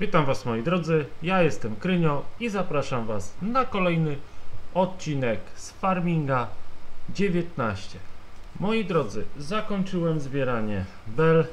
Witam Was moi drodzy, ja jestem Krynio i zapraszam Was na kolejny odcinek z Farminga 19. Moi drodzy, zakończyłem zbieranie bel,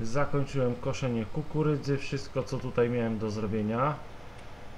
zakończyłem koszenie kukurydzy, wszystko co tutaj miałem do zrobienia.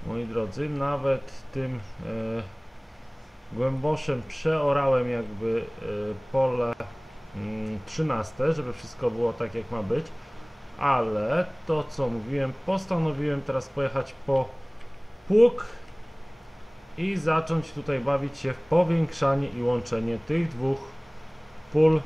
Moi drodzy, nawet tym e, głęboszem przeorałem jakby e, pole mm, 13, żeby wszystko było tak jak ma być ale to co mówiłem, postanowiłem teraz pojechać po pług i zacząć tutaj bawić się w powiększanie i łączenie tych dwóch pól.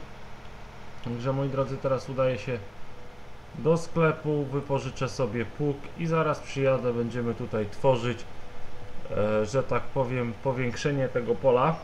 Także moi drodzy, teraz udaję się do sklepu, wypożyczę sobie pług i zaraz przyjadę, będziemy tutaj tworzyć, e, że tak powiem, powiększenie tego pola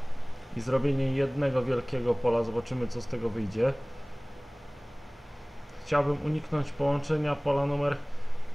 i zrobienie jednego wielkiego pola. Zobaczymy co z tego wyjdzie. Chciałbym uniknąć połączenia pola numer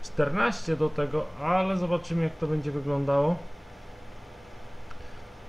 14 do tego, ale zobaczymy jak to będzie wyglądało.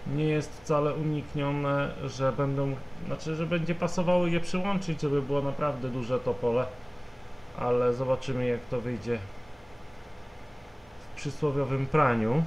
Nie jest wcale uniknione, że będą, znaczy, że będzie pasowało je przyłączyć, żeby było naprawdę duże to pole, ale zobaczymy jak to wyjdzie w przysłowiowym praniu.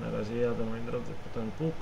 Na razie jadę moi drodzy po ten pług.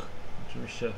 Oczywiście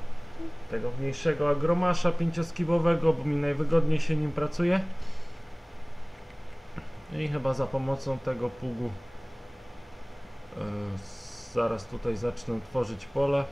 tego mniejszego agromasza pięcioskibowego, bo mi najwygodniej się nim pracuje. I chyba za pomocą tego pługu e, zaraz tutaj zacznę tworzyć pole.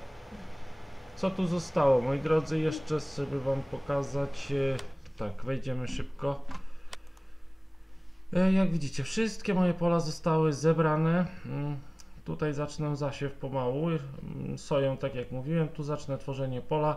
Co tu zostało, moi drodzy, jeszcze żeby wam pokazać. E, tak, wejdziemy szybko. E, jak widzicie, wszystkie moje pola zostały zebrane. Tutaj zacznę zasiew pomału, mm, soją tak jak mówiłem, tu zacznę tworzenie pola,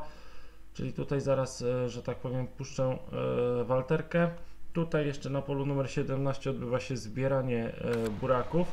czyli tutaj zaraz, e, że tak powiem, puszczę e, walterkę. Tutaj jeszcze na polu numer 17 odbywa się zbieranie e, buraków.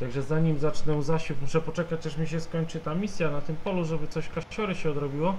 Także zanim zacznę zasiew, muszę poczekać aż mi się skończy ta misja na tym polu, żeby coś kasiory się odrobiło.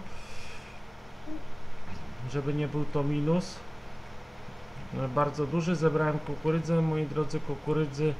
Żeby nie był to minus. Bardzo duży, zebrałem kukurydzę, moi drodzy, kukurydzy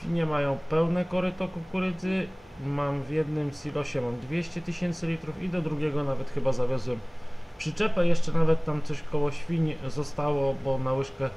Świnie mają pełne koryto kukurydzy. Mam w jednym silosie mam 200 tysięcy litrów i do drugiego nawet chyba zawiozłem przyczepę. Jeszcze nawet tam coś koło świń zostało, bo na łyżkę,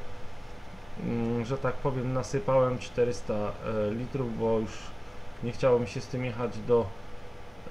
mm, że tak powiem, nasypałem 400 e, litrów, bo już nie chciało mi się z tym jechać do,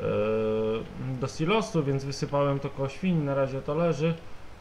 e, do silosu, więc wysypałem to koło świń. Na razie to leży.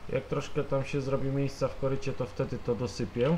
Jak troszkę tam się zrobi miejsca w korycie, to wtedy to dosypię.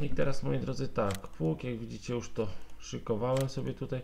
I teraz moi drodzy tak, pług jak widzicie już to szykowałem sobie tutaj.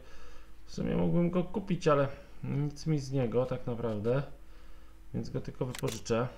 W sumie mógłbym go kupić, ale nic mi z niego tak naprawdę. Więc go tylko wypożyczę.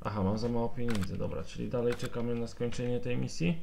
Aha, mam za mało pieniędzy, dobra, czyli dalej czekamy na skończenie tej misji.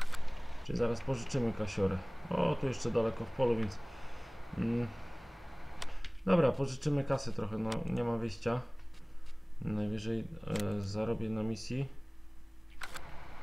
Czy zaraz pożyczymy kasiorę. O, tu jeszcze daleko w polu, więc... Mm. Dobra, pożyczymy kasy trochę, no nie ma wyjścia. Najwyżej e, zarobię na misji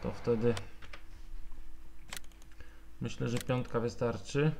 to wtedy myślę, że piątka wystarczy.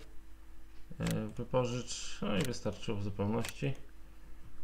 E, wypożycz, no i wystarczyło w zupełności.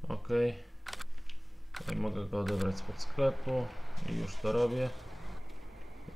Ok. Mogę go odebrać spod sklepu i już to robię.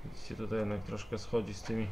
Widzicie, tutaj jednak troszkę schodzi z tymi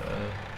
e,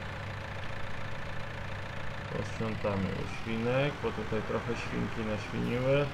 posprzątamy u świnek, bo tutaj trochę świnki naświniły.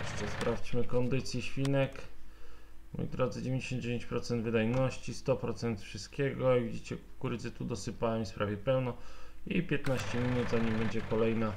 Jeszcze sprawdźmy kondycję świnek. Moi drodzy, 99% wydajności, 100% wszystkiego. Jak widzicie, kukurydzy tu dosypałem jest prawie pełno. I 15 minut, zanim będzie kolejna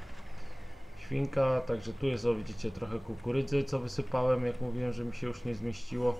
świnka. Także tu jest, o widzicie, trochę kukurydzy, co wysypałem, jak mówiłem, że mi się już nie zmieściło.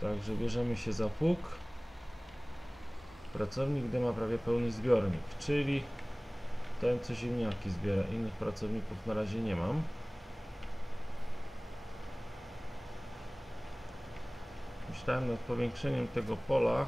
Także bierzemy się za pług. Pracownik, gdy ma prawie pełny zbiornik, czyli ten, co ziemniaki zbiera. Innych pracowników na razie nie mam. Myślałem nad powiększeniem tego pola.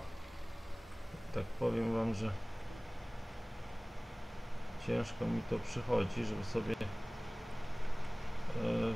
Tak powiem wam, że ciężko mi to przychodzi, żeby sobie e,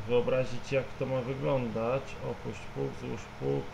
wyobrazić jak to ma wyglądać. Opuść pług, złóż pług.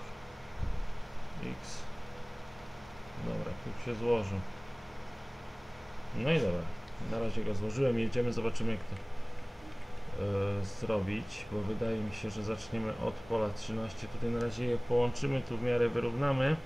X. Dobra, pług się złożył. No i dobra, na razie go złożyłem jedziemy, zobaczymy jak to zrobić, bo wydaje mi się, że zaczniemy od pola 13. Tutaj na razie je połączymy, tu w miarę wyrównamy.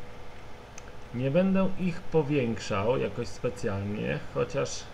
Nie będę ich powiększał jakoś specjalnie, chociaż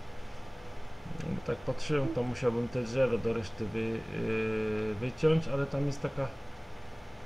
Jakby tak patrzyłem, to musiałbym te drzewo do reszty wy, yy, wyciąć, ale tam jest taka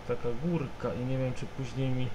taka górka i nie wiem czy później mi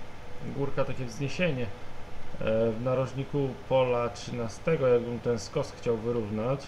górka, takie wzniesienie e, w narożniku pola 13, jakbym ten skos chciał wyrównać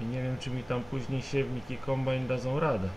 i nie wiem czy mi tam później siewnik i kombajn dadzą radę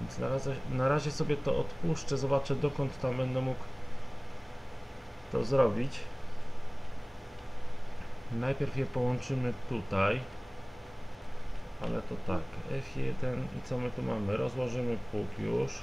więc na razie, na razie sobie to odpuszczę, zobaczę dokąd tam będę mógł to zrobić najpierw je połączymy tutaj ale to tak, F1 i co my tu mamy? Rozłożymy pług już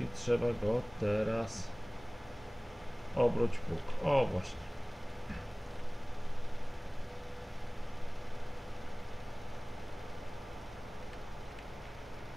i trzeba go teraz obróć pług. O właśnie.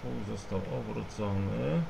Pług został obrócony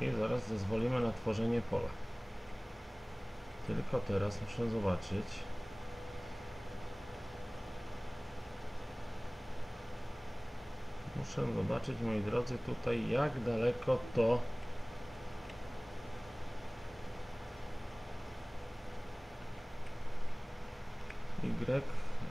i zaraz zezwolimy na tworzenie pola. Tylko teraz muszę zobaczyć Muszę zobaczyć, moi drodzy, tutaj jak daleko to Y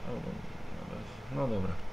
albo na razie. No dobra.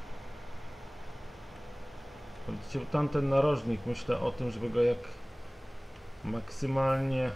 Widzicie, tamten narożnik myślę o tym, żeby go jak maksymalnie,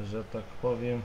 że tak powiem,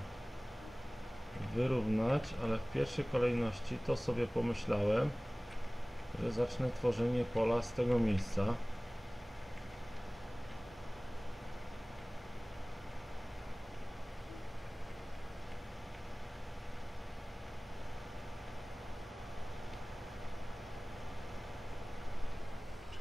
wyrównać, ale w pierwszej kolejności to sobie pomyślałem, że zacznę tworzenie pola z tego miejsca.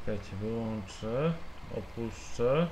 Czekajcie, wyłączę, opuszczę.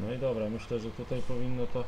No i dobra, myślę, że tutaj powinno to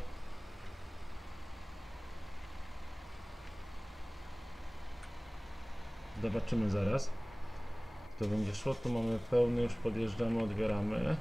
Zobaczymy zaraz. To będzie szło. Tu mamy pełny, już podjeżdżamy, odbieramy.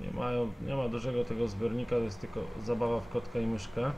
Nie, mają, nie ma dużego tego zbiornika, to jest tylko zabawa w kotka i myszkę.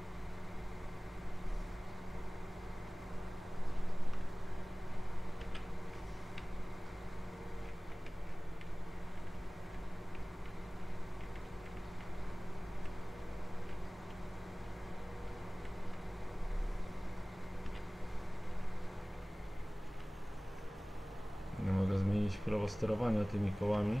Nie mogę zmienić chwilowo sterowania tymi kołami.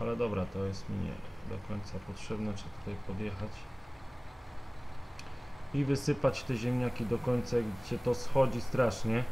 Ale dobra, to jest mi nie do końca potrzebne. Trzeba tutaj podjechać. I wysypać te ziemniaki do końca, gdzie to schodzi strasznie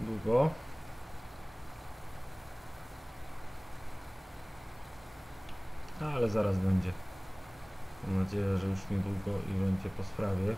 długo. Ale zaraz będzie. Mam nadzieję, że już niedługo i będzie po sprawie.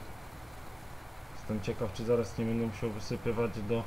Jestem ciekaw, czy zaraz nie będę musiał wysypywać do e,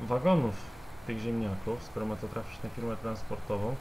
wagonów tych ziemniaków, skoro ma to trafić na firmę transportową,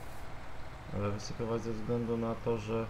ale wysypywać ze względu na to, że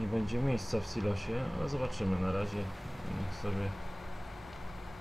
nie będzie miejsca w silosie, ale zobaczymy na razie, niech sobie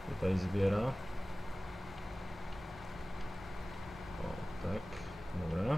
tutaj zbiera. O, tak, dobra.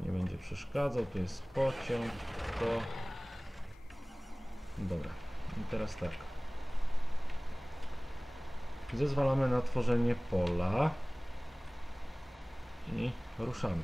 Nie będzie przeszkadzał, tu jest pociąg, to... Dobra, i teraz tak. Zezwalamy na tworzenie pola i ruszamy.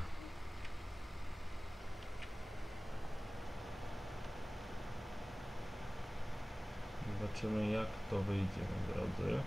Zobaczymy jak to wyjdzie, moi drodzy.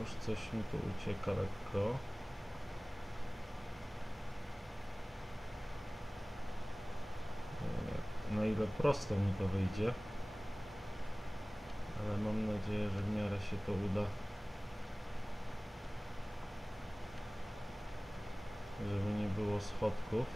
Już coś mi tu ucieka lekko. Na ile prosto mi to wyjdzie. Ale mam nadzieję, że w miarę się to uda. Żeby nie było schodków.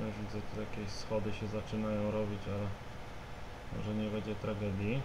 No już widzę, tu jakieś schody się zaczynają robić, ale może nie będzie tragedii.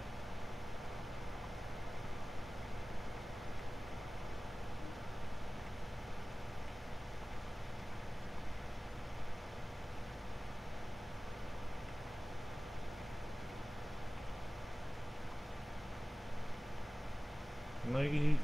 i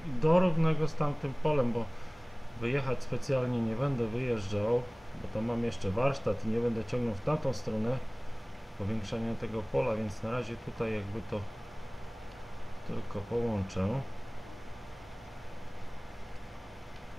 dorówna go z tamtym polem, bo wyjechać specjalnie nie będę wyjeżdżał, bo tam mam jeszcze warsztat i nie będę ciągnął w tamtą stronę powiększania tego pola, więc na razie tutaj jakby to tylko połączę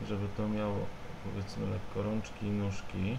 żeby to miało powiedzmy lekko rączki i nóżki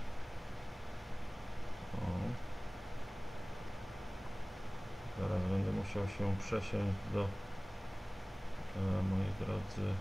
o. Zaraz będę musiał się przesiąść do e, moi drodzy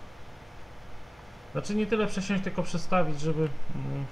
znaczy nie tyle przesiąść, tylko przestawić, żeby mm,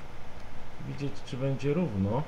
widzieć czy będzie równo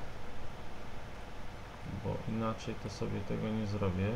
bo inaczej to sobie tego nie zrobię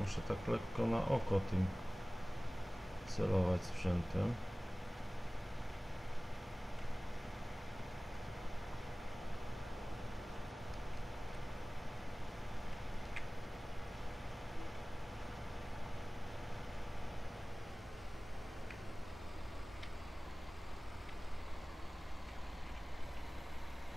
muszę tak lekko na oko tym celować sprzętem.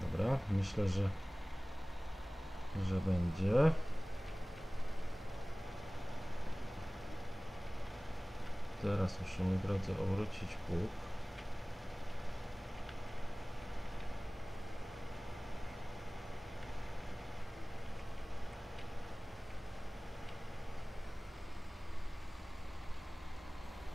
Dobra, myślę, że że będzie. Teraz muszę, moi drodzy, obrócić pług.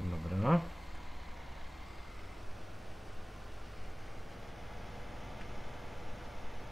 Dobra.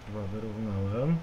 Chyba wyrównałem.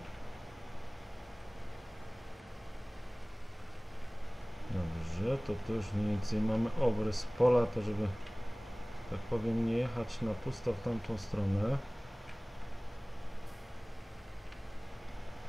Dobrze, to tu już mniej więcej mamy obrys pola, to żeby tak powiem nie jechać na pusto w tamtą stronę.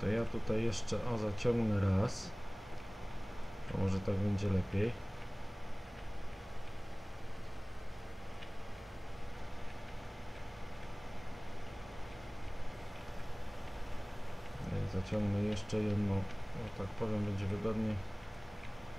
To ja tutaj jeszcze o zaciągnę raz. To może tak będzie lepiej. E, Zaciągnę jeszcze jedną, o tak powiem, będzie wygodniej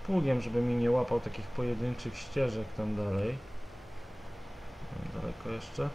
pługiem, żeby mi nie łapał takich pojedynczych ścieżek tam dalej. Daleko jeszcze.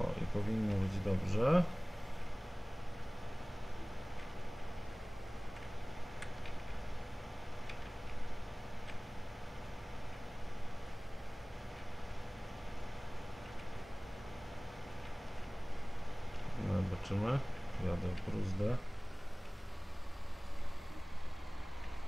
O, i powinno być dobrze. Zobaczymy. Jadę w bruzdę.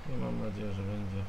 I mam nadzieję, że będzie.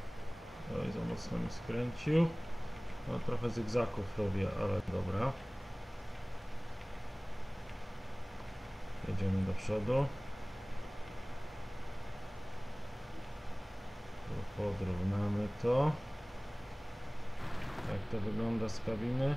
Oj, za mocno mi skręcił. No, trochę zygzaków robię, ale dobra. Jedziemy do przodu. Podrównamy to. Jak to wygląda z kabiny?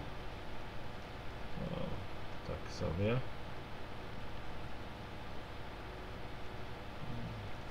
O, tak sobie.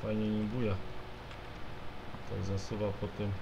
Fajnie nie buja. Tak zasuwa po tym.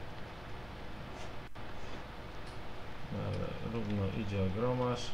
Ale równo idzie agromasz.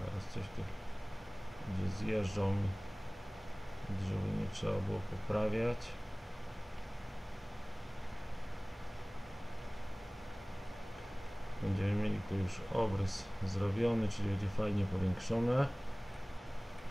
Zaraz coś tu gdzie zjeżdżał mi. Żeby nie trzeba było poprawiać. Będziemy mieli tu już obrys zrobiony, czyli będzie fajnie powiększone.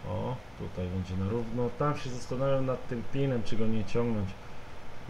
O, tutaj będzie na równo. Tam się zastanawiam nad tym pinem, czy go nie ciągnąć.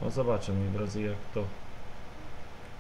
No zobaczę, moi drodzy, jak to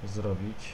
zrobić.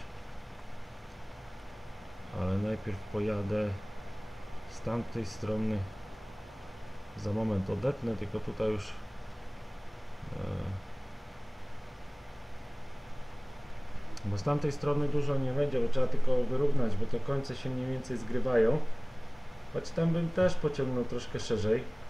Ale najpierw pojadę z tamtej strony. Za moment odetnę, tylko tutaj już e, bo z tamtej strony dużo nie będzie, bo trzeba tylko wyrównać, bo te końce się mniej więcej zgrywają. Choć tam bym też pociągnął troszkę szerzej.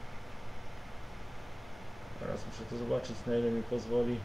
Teraz muszę to zobaczyć na ile mi pozwoli.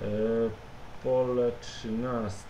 E, pole 13.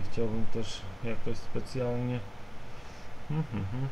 I Chciałbym też jakoś specjalnie. Mhm, mhm.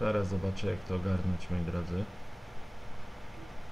Zaraz zobaczę jak to ogarnąć moi drodzy.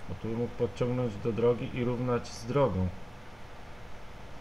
Bo tu mógł podciągnąć do drogi i równać z drogą.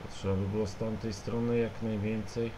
Trzeba by było z tamtej strony jak najwięcej.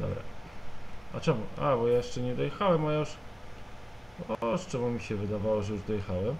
Dobra. A czemu? A, bo ja jeszcze nie dojechałem, a już... O, z czemu mi się wydawało, że już dojechałem.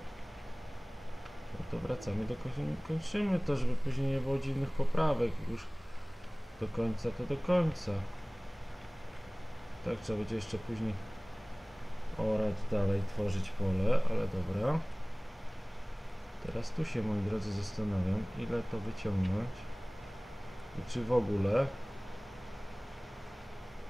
No to wracamy do końca, kończymy to, żeby później nie było dziwnych poprawek. Już do końca to do końca. Tak, trzeba będzie jeszcze później orać dalej, tworzyć pole, ale dobra. Teraz tu się, moi drodzy, zastanawiam, ile to wyciągnąć i czy w ogóle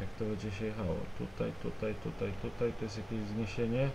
jak to będzie się jechało. Tutaj, tutaj, tutaj, tutaj, to jest jakieś wzniesienie.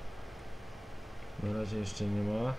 Na razie jeszcze nie ma.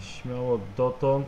Śmiało dotąd.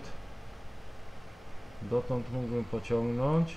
Dotąd mógłbym pociągnąć.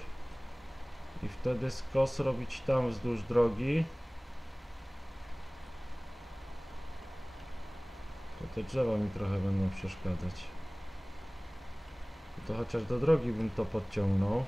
I wtedy skos robić tam wzdłuż drogi. To te drzewa mi trochę będą przeszkadzać. To chociaż do drogi bym to podciągnął.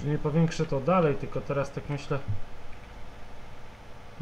Później powiększę to dalej, tylko teraz tak myślę.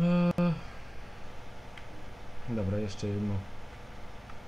Eee... Dobra, jeszcze jedno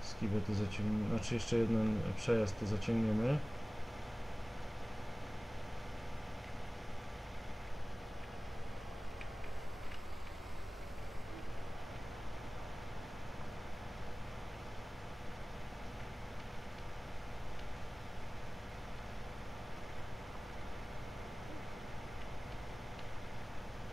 skibę tu zaciągniemy, znaczy jeszcze jeden przejazd tu zaciągniemy.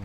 No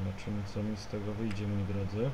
Dobra. Zobaczymy co mi z tego wyjdzie moi drodzy.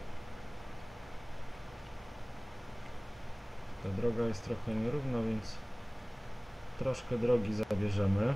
Ta droga jest trochę nierówna, więc troszkę drogi zabierzemy.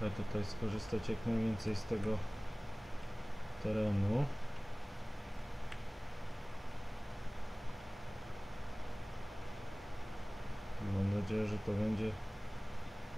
Ale tutaj skorzystać jak najwięcej z tego terenu. Mam nadzieję, że to będzie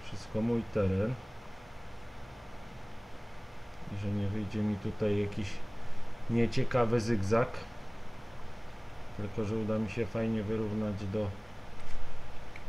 wszystko mój teren. Że nie wyjdzie mi tutaj jakiś nieciekawy zygzak. Tylko, że uda mi się fajnie wyrównać do...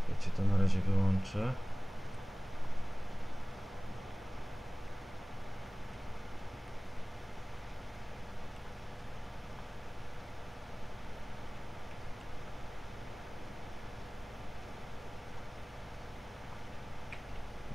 Wiecie, to na razie wyłączę.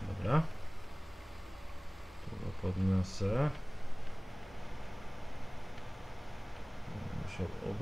Dobra. Tu go podniosę.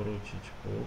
Musiał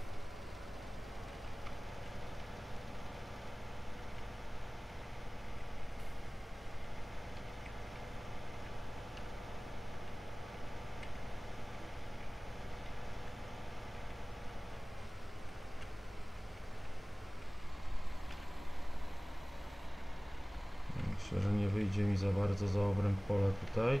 Myślę, że nie wyjdzie mi za bardzo za obręb pola tutaj.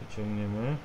Wyciągniemy.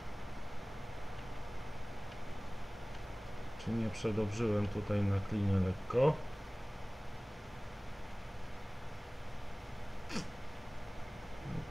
Czy nie przedobrzyłem tutaj na klinie lekko?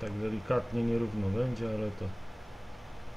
Tak delikatnie, nierówno będzie, ale to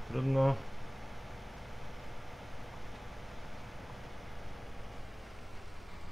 trudno.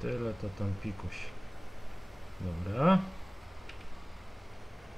Tyle to tam pikuś. Dobra.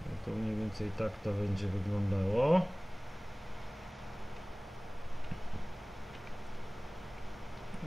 No to mniej więcej tak to będzie wyglądało.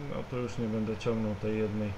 No to już nie będę ciągnął tej jednej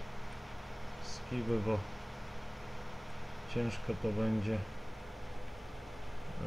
skiwy, bo ciężko to będzie,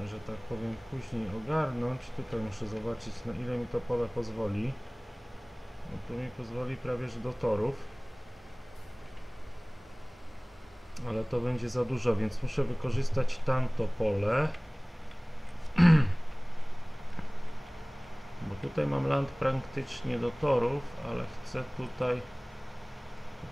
że tak powiem, później ogarnąć. Tutaj muszę zobaczyć, na ile mi to pole pozwoli. No tu mi pozwoli prawie, że do torów. Ale to będzie za dużo, więc muszę wykorzystać tamto pole. Bo tutaj mam land praktycznie do torów, ale chcę tutaj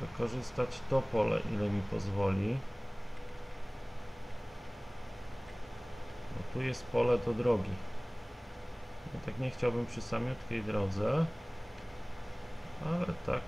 wykorzystać to pole, ile mi pozwoli. Bo tu jest pole do drogi. Ja tak nie chciałbym przy samiutkiej drodze, ale tak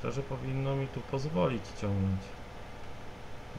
myślę, że powinno mi tu pozwolić ciągnąć.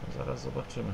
No zaraz zobaczymy.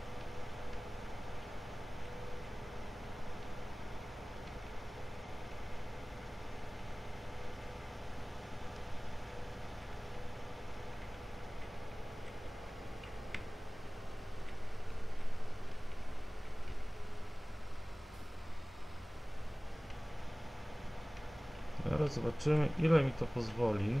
Zaraz zobaczymy, ile mi to pozwoli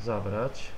zabrać.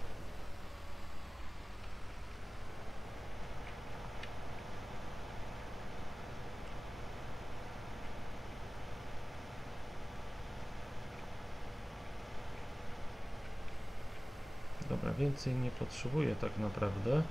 Dobra, więcej nie potrzebuję tak naprawdę.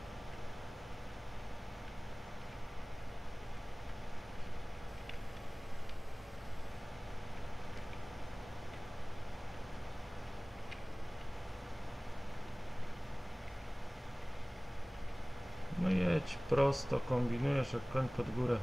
No jedź prosto, kombinujesz jak koń pod górę.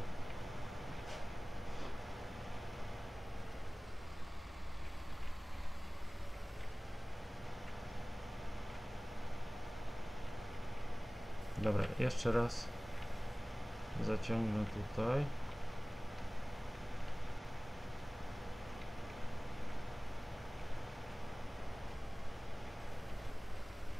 Dobra, jeszcze raz zaciągnę tutaj.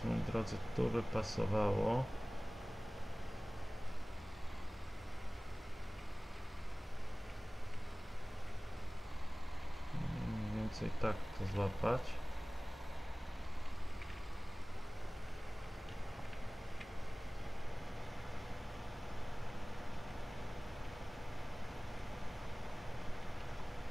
Teraz, moi drodzy, tu by pasowało. Mniej więcej tak to złapać.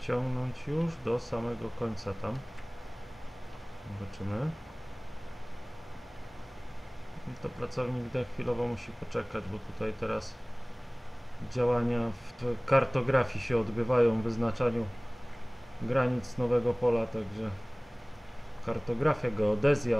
Ciągnąć już do samego końca tam. Zobaczymy. I to pracownik D chwilowo musi poczekać, bo tutaj teraz działania w kartografii się odbywają, w wyznaczaniu granic nowego pola, także kartografia, geodezja,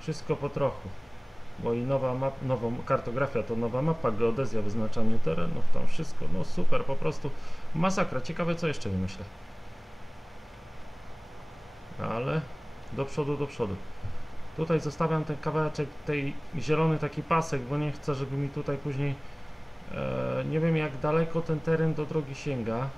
wszystko po trochu. Bo i nowa map, nową kartografia to nowa mapa, geodezja, wyznaczanie terenów, tam wszystko, no super, po prostu masakra. Ciekawe co jeszcze wymyślę. Ale do przodu, do przodu. Tutaj zostawiam ten kawałeczek, tej zielony taki pasek, bo nie chcę, żeby mi tutaj później e, nie wiem jak daleko ten teren do drogi sięga.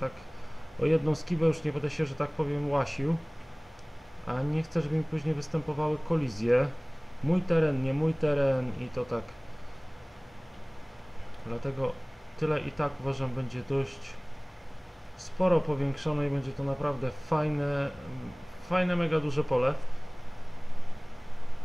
Tak o jedną skibę już nie będę się, że tak powiem, łasił. A nie chcę, żeby mi później występowały kolizje. Mój teren, nie mój teren i to tak. Dlatego tyle i tak uważam będzie dość sporo powiększone i będzie to naprawdę fajne, fajne, mega duże pole.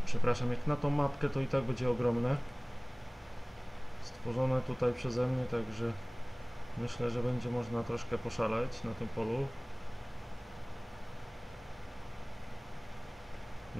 Przepraszam, jak na tą mapkę to i tak będzie ogromne. Stworzone tutaj przeze mnie, także myślę, że będzie można troszkę poszaleć na tym polu.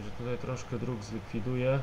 Że tutaj troszkę dróg zlikwiduję.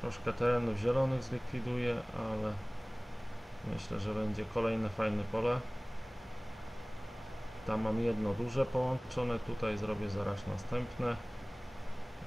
Troszkę terenów zielonych zlikwiduję, ale Myślę, że będzie kolejne fajne pole. Tam mam jedno duże połączone, tutaj zrobię zaraz następne.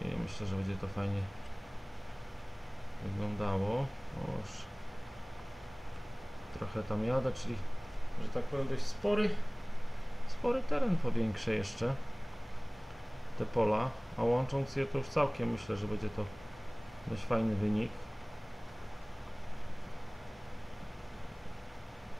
I myślę, że będzie to fajnie wyglądało. Oż trochę tam jadę, czyli że tak powiem dość spory, spory teren powiększę jeszcze te pola, a łącząc je to już całkiem myślę, że będzie to dość fajny wynik.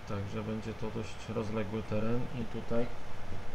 Także będzie to dość rozległy teren i tutaj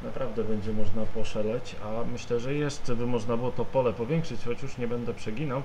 naprawdę będzie można poszeleć, a myślę, że jeszcze by można było to pole powiększyć, choć już nie będę przeginał,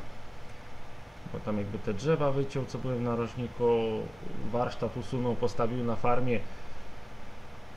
bo tam jakby te drzewa wyciął, co były w narożniku, warsztat usunął, postawił na farmie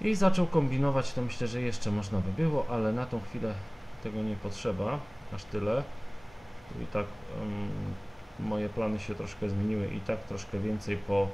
i zaczął kombinować, to myślę, że jeszcze można by było, ale na tą chwilę tego nie potrzeba, aż tyle. I tak em, moje plany się troszkę zmieniły i tak troszkę więcej po,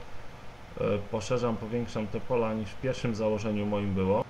e, poszerzam, powiększam te pola niż w pierwszym założeniu moim było.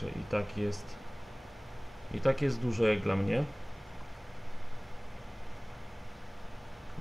Także i tak jest i tak jest dużo jak dla mnie.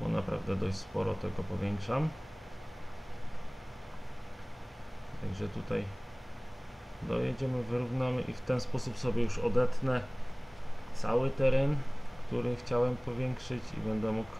Bo naprawdę dość sporo tego powiększam. Także tutaj dojedziemy, wyrównamy i w ten sposób sobie już odetnę cały teren, który chciałem powiększyć i będę mógł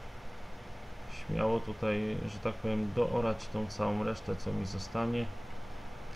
śmiało tutaj, że tak powiem, doorać tą całą resztę, co mi zostanie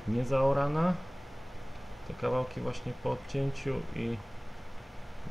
niezaorana. Te kawałki właśnie po odcięciu i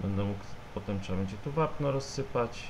będę mógł, potem trzeba będzie tu wapno rozsypać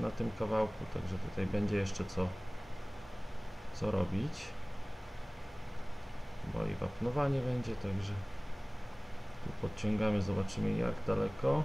na tym kawałku, także tutaj będzie jeszcze co, co robić bo i wapnowanie będzie, także tu podciągamy, zobaczymy jak daleko.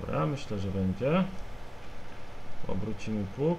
Dobra, myślę, że będzie. Obrócimy pług.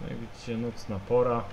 No widzicie, nocna pora.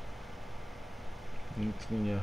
Nic mi nie,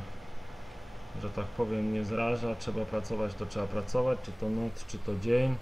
że tak powiem, nie zraża. Trzeba pracować, to trzeba pracować. Czy to noc, czy to dzień.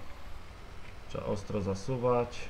Trzeba ostro zasuwać.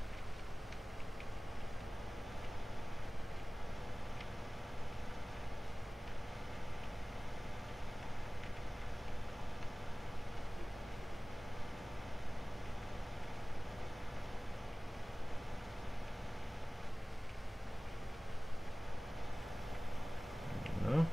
No.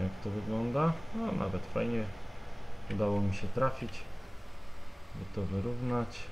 Jak to wygląda? No, nawet fajnie udało mi się trafić, by to wyrównać.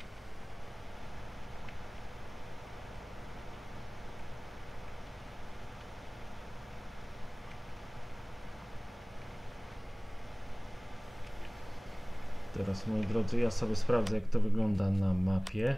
Teraz moi drodzy, ja sobie sprawdzę jak to wygląda na mapie.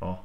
O,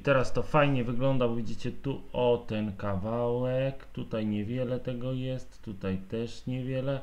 i teraz to fajnie wygląda, bo widzicie tu o ten kawałek, tutaj niewiele tego jest, tutaj też niewiele.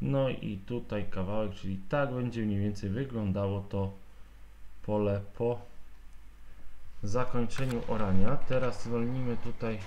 No i tutaj kawałek, czyli tak będzie mniej więcej wyglądało to pole po zakończeniu orania. Teraz zwolnimy tutaj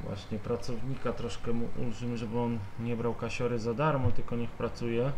właśnie pracownika, troszkę mu ulżymy, żeby on nie brał kasiory za darmo, tylko niech pracuje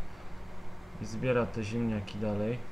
i zbiera te ziemniaki dalej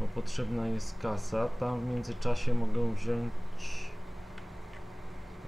bo potrzebna jest kasa. Tam w międzyczasie mogę wziąć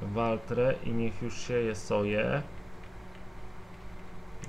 waltrę i niech już sieje soję.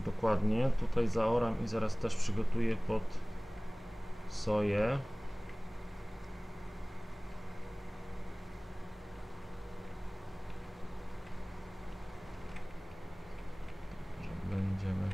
Dokładnie, tutaj zaoram i zaraz też przygotuję pod soję. Będziemy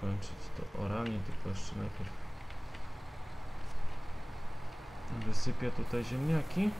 kończyć to oranie, tylko jeszcze najpierw Wysypię tutaj ziemniaki.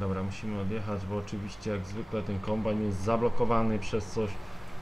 Dobra, musimy odjechać, bo oczywiście jak zwykle ten kombajn jest zablokowany przez coś.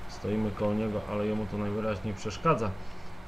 Stoimy koło niego, ale jemu to najwyraźniej przeszkadza.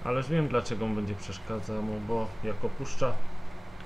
Ależ wiem dlaczego mu będzie przeszkadzał, mu, bo jak opuszcza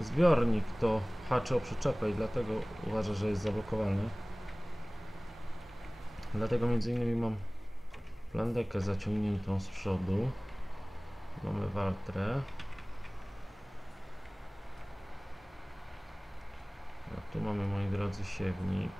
zbiornik, to haczy o przyczepę i dlatego uważa, że jest zablokowany. Dlatego między innymi mam plandekę zaciągniętą z przodu. Mamy waltrę. A tu mamy, moi drodzy, siewnik.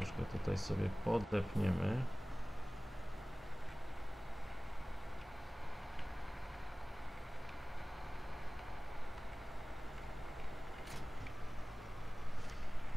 Już tutaj sobie podepniemy.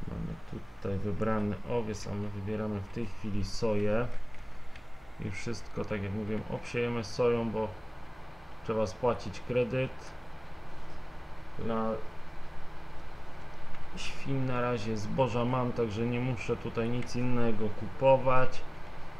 Mamy tutaj wybrany owiec, a my wybieramy w tej chwili soję. I wszystko, tak jak mówiłem, obsiejemy soją, bo trzeba spłacić kredyt. Na świn na razie zboża mam, także nie muszę tutaj nic innego kupować.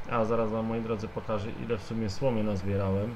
A zaraz wam moi drodzy pokażę ile w sumie słomy nazbierałem.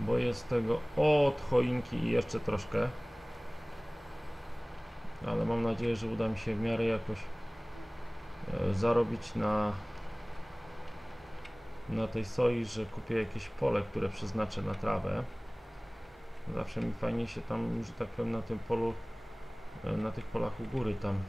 Bo jest tego od choinki i jeszcze troszkę. Ale mam nadzieję, że uda mi się w miarę jakoś e, zarobić na na tej soi, że kupię jakieś pole, które przeznaczę na trawę. Zawsze mi fajnie się tam, że tak powiem, na tym polu, na tych polach u góry tam e,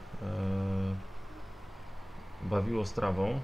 bawiło z trawą.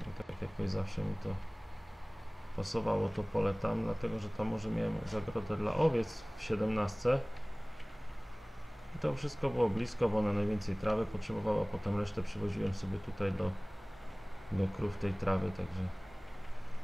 I tak jakoś zawsze mi to pasowało to pole tam, dlatego że tam może miałem zagrodę dla owiec w 17. I to wszystko było blisko, bo ona najwięcej trawy potrzebowała, potem resztę przywoziłem sobie tutaj do do krów tej trawy, także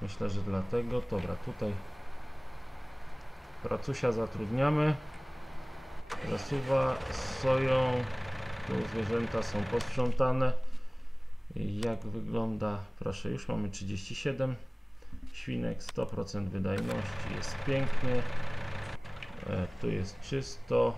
myślę, że dlatego. Dobra, tutaj pracusia zatrudniamy. Zasuwa soją. Tu zwierzęta są posprzątane. Jak wygląda? Proszę, już mamy 37 świnek, 100% wydajności, jest pięknie. Tu jest czysto.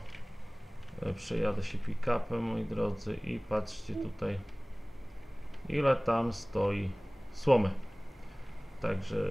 E, przejadę się pick-upem, moi drodzy, i patrzcie tutaj ile tam stoi słomy. Także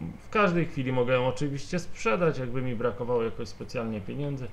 w każdej chwili mogę ją oczywiście sprzedać, jakby mi brakowało jakoś specjalnie pieniędzy,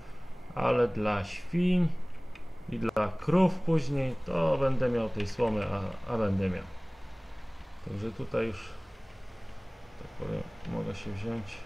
ale dla świń i dla krów później to będę miał tej słomy, a, a będę miał. Także tutaj już tak powiem, mogę się wziąć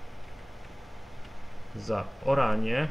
za oranie.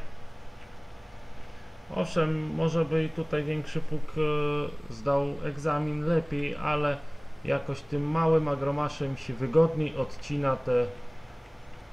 Owszem, może by i tutaj większy puk e, zdał egzamin lepiej, ale jakoś tym małym agromaszem się wygodniej odcina te,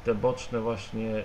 te boczne właśnie e,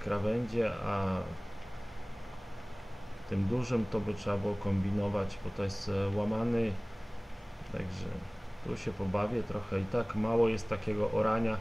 krawędzie, a tym dużym to by trzeba było kombinować, bo to jest e, łamany, także tu się pobawię trochę i tak mało jest takiego orania.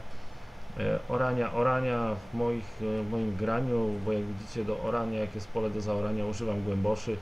E, orania, orania w, moich, e, w moim graniu, bo jak widzicie do orania, jak jest pole do zaorania używam głęboszy,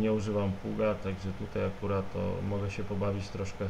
nie używam pługa, także tutaj akurat to mogę się pobawić troszkę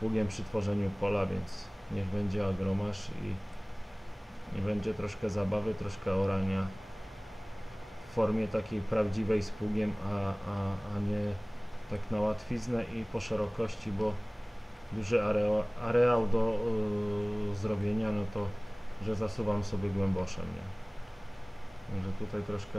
pługiem przy tworzeniu pola, więc niech będzie agromasz i, i będzie troszkę zabawy, troszkę orania formie takiej prawdziwej z pługiem, a, a, a nie tak na łatwiznę i po szerokości, bo duży areał, areał do y, zrobienia, no to że zasuwam sobie głęboszem, nie? Także tutaj troszkę,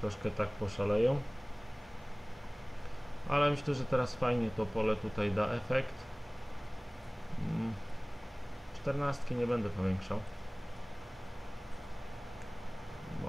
troszkę tak poszaleją. Ale myślę, że teraz fajnie to pole tutaj da efekt. Mm, czternastki nie będę powiększał.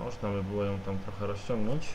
Można by było ją tam trochę rozciągnąć.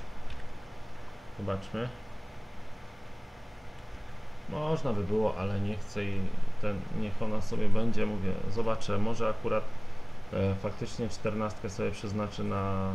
Zobaczmy. Można by było, ale nie chcę i ten, niech ona sobie będzie, mówię, zobaczę, może akurat e, faktycznie 14 sobie przeznaczę na,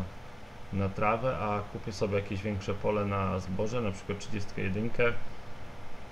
na trawę, a kupię sobie jakieś większe pole na zboże, na przykład 31.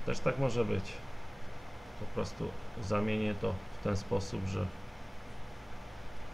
Też tak może być. Po prostu zamienię to w ten sposób, że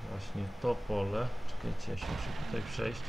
właśnie to pole, czekajcie, ja się muszę tutaj przejść,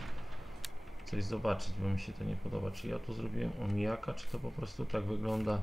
coś zobaczyć, bo mi się to nie podoba, czy ja tu zrobiłem omijaka, czy to po prostu tak wygląda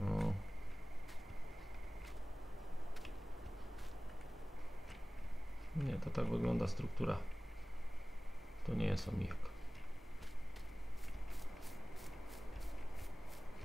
no. Nie, to tak wygląda struktura. To nie jest omijak.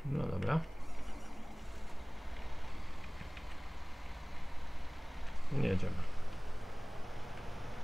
No dobra. Jedziemy.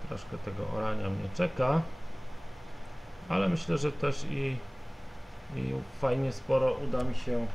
Troszkę tego orania mnie czeka, ale myślę, że też i, i fajnie sporo uda mi się e,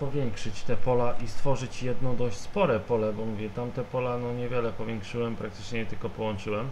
powiększyć te pola i stworzyć jedno dość spore pole, bo mówię, tamte pola no niewiele powiększyłem, praktycznie tylko połączyłem.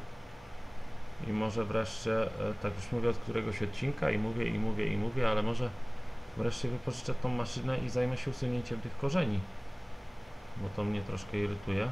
I może wreszcie, e, tak już mówię od któregoś odcinka i mówię, i mówię, i mówię, ale może wreszcie wypożyczę tą maszynę i zajmę się usunięciem tych korzeni. Bo to mnie troszkę irytuje.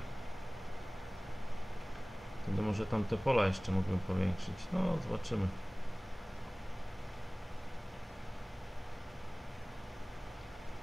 Wtedy może tam te pola jeszcze mógłbym powiększyć. No, zobaczymy.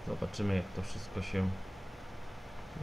Zobaczymy jak to wszystko się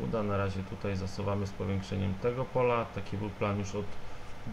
uda. Na razie tutaj zasuwamy z powiększeniem tego pola. Taki był plan już od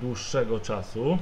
dłuższego czasu,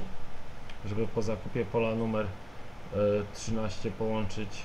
żeby po zakupie pola numer e, 13 połączyć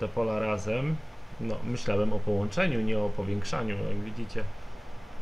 te pola razem. No, myślałem o połączeniu, nie o powiększaniu. Jak widzicie,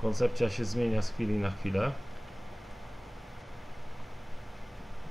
koncepcja się zmienia z chwili na chwilę.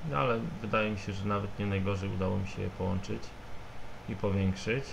No, ale wydaje mi się, że nawet nie najgorzej udało mi się je połączyć i powiększyć.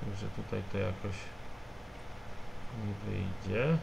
Także tutaj to jakoś nie wyjdzie.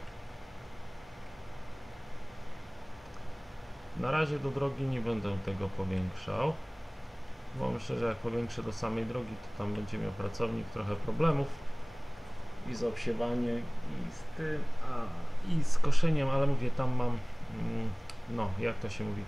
Na razie do drogi nie będę tego powiększał, bo myślę, że jak powiększę do samej drogi, to tam będzie miał pracownik trochę problemów i z obsiewaniem, i z tym, a, i z koszeniem, ale mówię, tam mam, mm, no, jak to się mówi,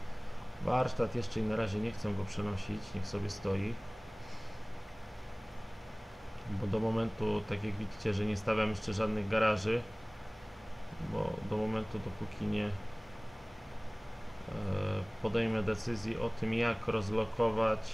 warsztat jeszcze i na razie nie chcę go przenosić, niech sobie stoi. Bo do momentu, tak jak widzicie, że nie stawiam jeszcze żadnych garaży, bo do momentu, dopóki nie e, podejmę decyzji o tym, jak rozlokować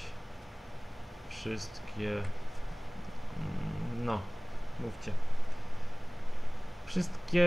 wszystkie, mm, no, mówcie, wszystkie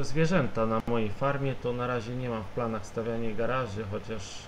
e, zwierzęta na mojej farmie, to na razie nie mam w planach stawianie garaży, chociaż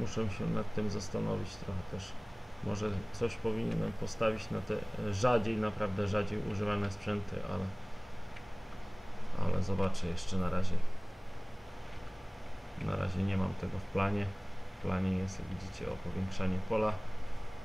muszę się nad tym zastanowić trochę też. Może coś powinienem postawić na te rzadziej, naprawdę rzadziej używane sprzęty, ale ale zobaczę jeszcze na razie. Na razie nie mam tego w planie. W planie jest, jak widzicie, o powiększanie pola,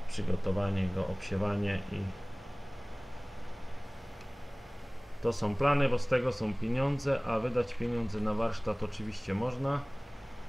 przygotowanie go, obsiewanie i to są plany, bo z tego są pieniądze, a wydać pieniądze na warsztat oczywiście można.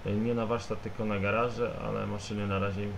Nie na warsztat, tylko na garaże, ale maszyny na razie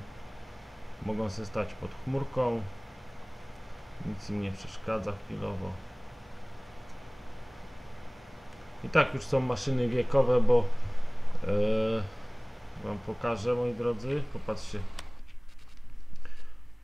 Mogą sobie stać pod chmurką. Nic im nie przeszkadza chwilowo. I tak już są maszyny wiekowe, bo yy, Wam pokażę moi drodzy. Popatrzcie.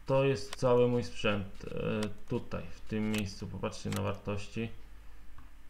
To jest cały mój sprzęt. Yy, tutaj, w tym miejscu. Popatrzcie na wartości.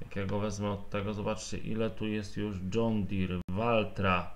Jak ja go wezmę od tego, zobaczcie ile tu jest już John Deere, Valtra.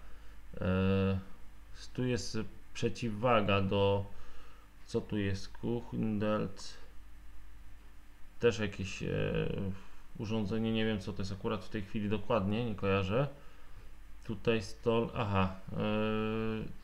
Yy, tu jest przeciwwaga do co tu jest Kuchendelt też jakieś e, urządzenie, nie wiem co to jest akurat w tej chwili dokładnie, nie kojarzę. Tutaj stol, aha e,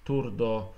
tur do,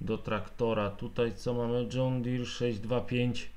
do traktora, tutaj co mamy? John Deere 625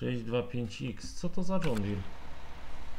625X, co to za John Deere?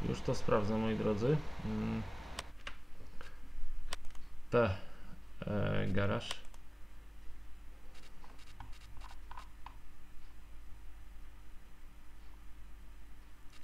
Już to sprawdzę moi drodzy mm. P e, garaż.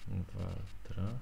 Waltra.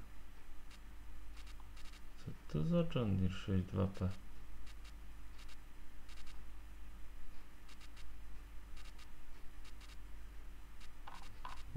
Co to za John Deere 62P?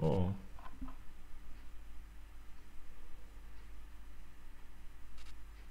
O,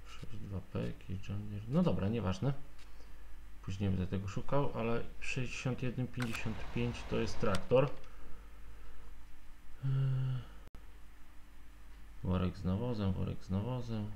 62P, jakiś John Deere. No dobra, nieważne. Później będę tego szukał, ale 6155 to jest traktor. Worek z nawozem, worek z nawozem.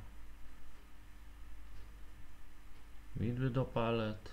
Widły do palet.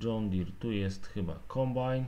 John Deere, tu jest chyba kombine.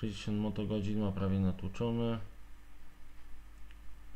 60 motogodzin ma prawie natłuczone.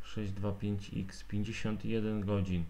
625X 51 godzin.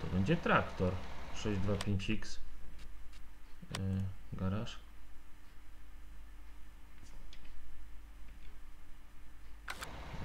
To będzie traktor 625X yy, garaż.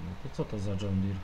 No to co to za John Deere?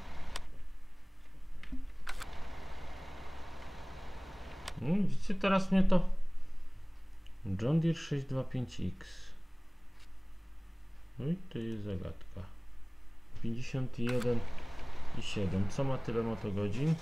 No, widzicie, teraz mnie to John Deere 625X. No i to jest zagadka. 51 i 7. Co ma tyle motogodzin?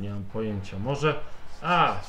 Nie mam pojęcia. Może. A!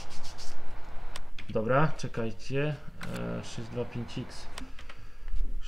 Dobra, czekajcie. E, 625X.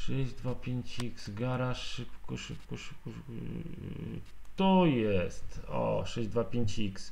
625X, garaż, szybko, szybko, szybko. szybko. To jest. O, 625X.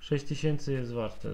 6000 jest warte.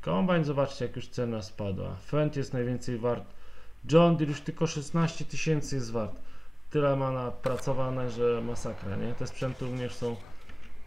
Kombajn, zobaczcie, jak już cena spadła. Fendt jest najwięcej wart. John Deere już tylko 16 tysięcy jest wart. Tyle ma napracowane, że masakra, nie? Te sprzęty również są,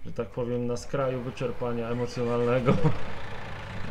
że tak powiem, na skraju wyczerpania emocjonalnego.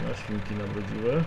No, świnki nabrodziły.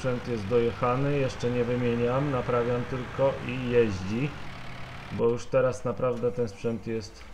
Sprzęt jest dojechany, jeszcze nie wymieniam, naprawiam tylko i jeździ, bo już teraz naprawdę ten sprzęt jest,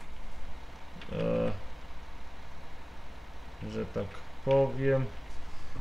e, że tak powiem,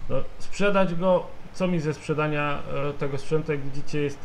no, sprzedać go, co mi ze sprzedania e, tego sprzętu, jak widzicie jest,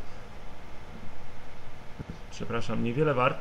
przepraszam, niewiele wart,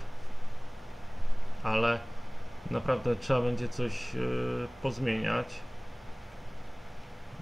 ale naprawdę trzeba będzie coś e, pozmieniać.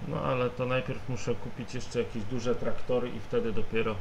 No ale to najpierw muszę kupić jeszcze jakieś duże traktory i wtedy dopiero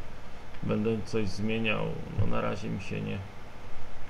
będę coś zmieniał. No na razie mi się nie,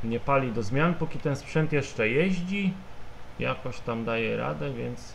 nie pali do zmian, póki ten sprzęt jeszcze jeździ. Jakoś tam daje radę, więc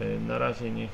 yy, na razie niech,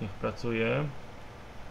niech pracuje.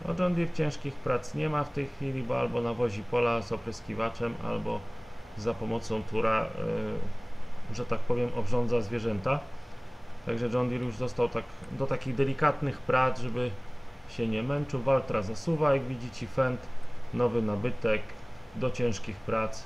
No John Deere ciężkich prac nie ma w tej chwili, bo albo nawozi pola z opryskiwaczem, albo za pomocą tura, yy, że tak powiem, obrządza zwierzęta. Także John Deere już został tak do takich delikatnych prac, żeby się nie męczył. Waltra zasuwa, jak widzicie, Fendt, nowy nabytek do ciężkich prac.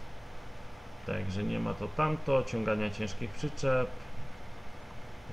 Także nie ma to tamto, ciągania ciężkich przyczep.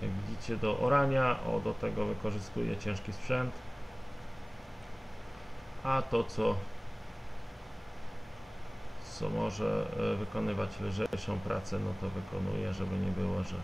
Jak widzicie do orania, o do tego wykorzystuje ciężki sprzęt. A to co co może e, wykonywać lżejszą pracę, no to wykonuje, żeby nie było, że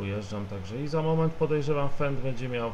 ujeżdżam także i za moment podejrzewam Fend będzie miał e,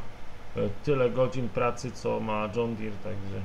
tyle godzin pracy co ma John Deere także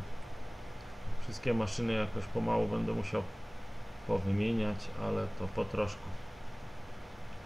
wszystkie maszyny jakoś pomału będę musiał powymieniać ale to po troszku.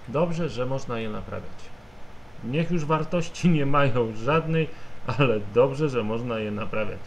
Dobrze, że można je naprawiać. Niech już wartości nie mają żadnej ale dobrze, że można je naprawiać.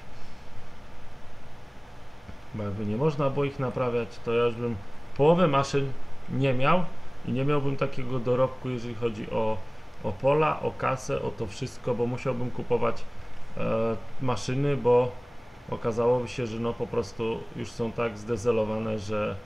Bo jakby nie można było ich naprawiać to ja już bym połowę maszyn nie miał i nie miałbym takiego dorobku, jeżeli chodzi o, o pola, o kasę, o to wszystko, bo musiałbym kupować e, maszyny, bo okazałoby się, że no po prostu już są tak zdezelowane, że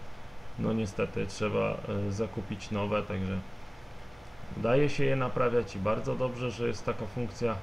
no niestety trzeba e, zakupić nowe, także daje się je naprawiać i bardzo dobrze, że jest taka funkcja,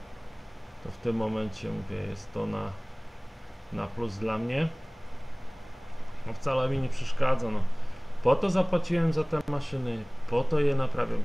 to w tym momencie mówię, jest to na, na plus dla mnie. No wcale mi nie przeszkadza, no. Po to zapłaciłem za te maszyny, po to je naprawiam.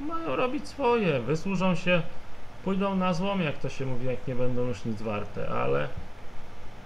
Mają robić swoje, wysłużą się, pójdą na złom, jak to się mówi, jak nie będą już nic warte, ale,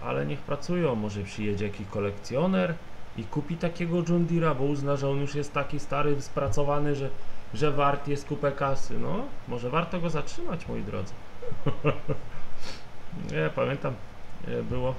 ale niech pracują. Może przyjedzie jakiś kolekcjoner i kupi takiego John Deere'a, bo uzna, że on już jest taki stary, spracowany, że, że wart jest kupę kasy. No, może warto go zatrzymać, moi drodzy. nie, pamiętam, e, było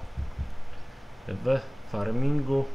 we farmingu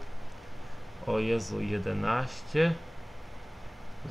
o Jezu, 11.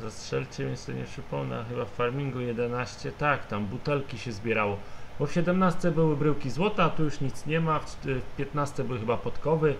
Zastrzelcie mnie sobie nie przypomnę, chyba w farmingu 11. Tak, tam butelki się zbierało. Bo w 17 były bryłki złota, tu już nic nie ma. W 15 były chyba podkowy.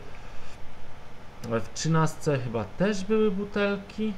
W 13 chyba też były butelki.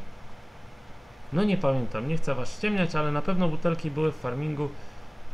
No nie pamiętam, nie chcę was ściemniać, ale na pewno butelki były w farmingu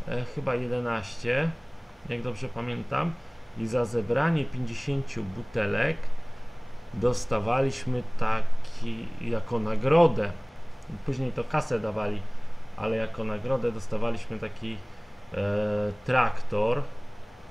e, chyba 11, jak dobrze pamiętam. I za zebranie 50 butelek dostawaliśmy taki jako nagrodę. Później to kasę dawali, ale jako nagrodę dostawaliśmy taki e, traktor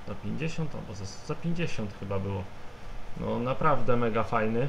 za 50 albo za, za 50 chyba było. No naprawdę mega fajny.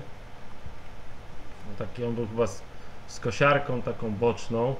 No, taki on był chyba z, z kosiarką taką boczną.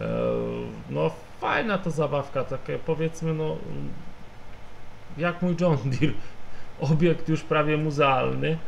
E, no fajna to zabawka, takie powiedzmy no jak mój John Deere. Obiekt już prawie muzealny.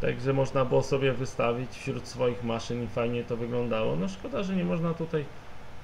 Także można było sobie wystawić wśród swoich maszyn i fajnie to wyglądało. No szkoda, że nie można tutaj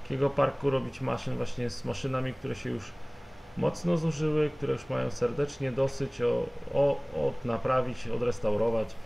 takiego parku robić maszyn właśnie z maszynami, które się już mocno zużyły, które już mają serdecznie dosyć o, o, od naprawić, odrestaurować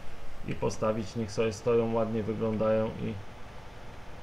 i postawić, niech sobie stoją, ładnie wyglądają i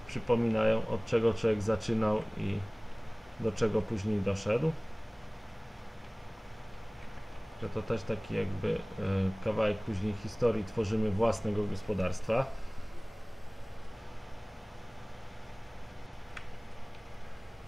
przypominają od czego człowiek zaczynał i do czego później doszedł. Że to też taki jakby e, kawałek później historii tworzymy własnego gospodarstwa.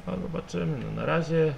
No zobaczymy. No, na razie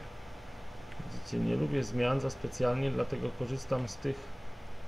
widzicie, nie lubię zmian za specjalnie, dlatego korzystam z tych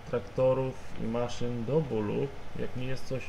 traktorów i maszyn do bólu. Jak mi jest coś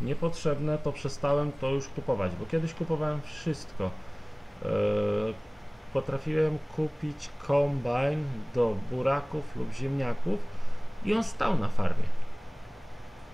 niepotrzebne, to przestałem to już kupować, bo kiedyś kupowałem wszystko. E, potrafiłem kupić kombajn do buraków lub ziemniaków i on stał na farmie.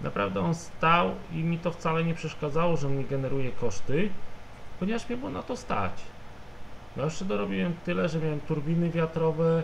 Naprawdę on stał i mi to wcale nie przeszkadzało, że mi generuje koszty, ponieważ mnie było na to stać. No jeszcze dorobiłem tyle, że miałem turbiny wiatrowe,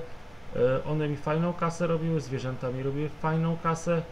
e, one mi fajną kasę robiły, zwierzęta mi robiły fajną kasę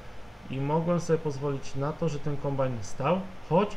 i mogłem sobie pozwolić na to, że ten kombajn stał, choć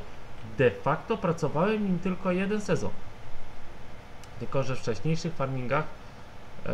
de facto pracowałem nim tylko jeden sezon. Tylko, że w wcześniejszych farmingach e,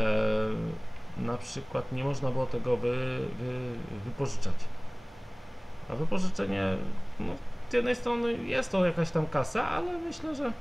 na przykład nie można było tego wy, wy, wypożyczać. A wypożyczenie, no, z jednej strony jest to jakaś tam kasa, ale myślę, że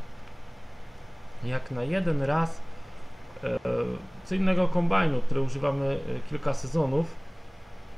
jak na jeden raz e, co innego kombajnu, który używamy e, kilka sezonów,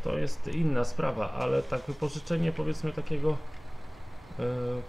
to jest inna sprawa, ale tak wypożyczenie powiedzmy takiego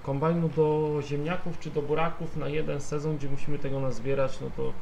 kombajnu do ziemniaków czy do buraków na jeden sezon, gdzie musimy tego nazbierać, no to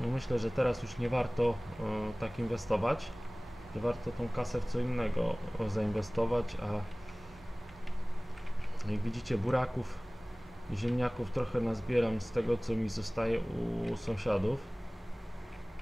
no myślę, że teraz już nie warto e, tak inwestować. Że warto tą kasę w co innego e, zainwestować, a jak widzicie buraków i ziemniaków trochę nazbieram z tego co mi zostaje u sąsiadów.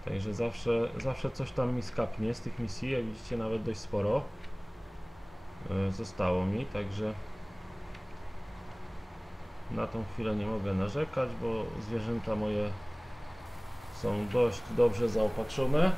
Także zawsze, zawsze coś tam mi skapnie z tych misji, jak widzicie nawet dość sporo e, zostało mi, także na tą chwilę nie mogę narzekać, bo zwierzęta moje są dość dobrze zaopatrzone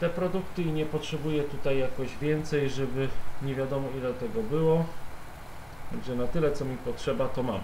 te produkty i nie potrzebuję tutaj jakoś więcej, żeby nie wiadomo ile tego było. Także na tyle co mi potrzeba to mam.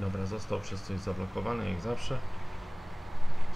Dobra, został przez coś zablokowany jak zawsze.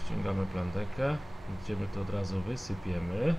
Ściągamy plantekę. Idziemy to od razu wysypiemy.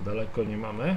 Daleko nie mamy.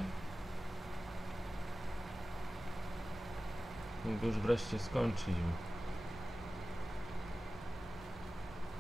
Mógł już wreszcie skończyć.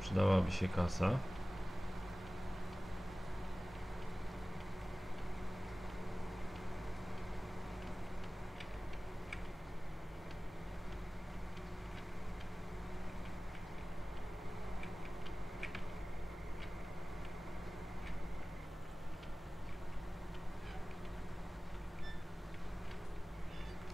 Przydałaby się kasa.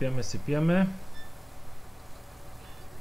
Sypiemy, sypiemy.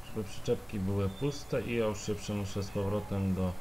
Żeby przyczepki były puste i ja już się przenoszę z powrotem do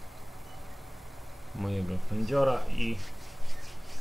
mojego pędziora i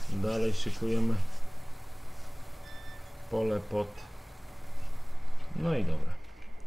dalej szykujemy pole pod no i dobra.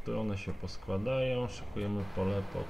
Tu one się poskładają. Szykujemy pole pod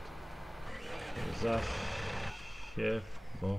zasiew bo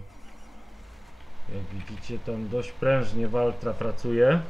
jak widzicie tam dość prężnie Waltra pracuje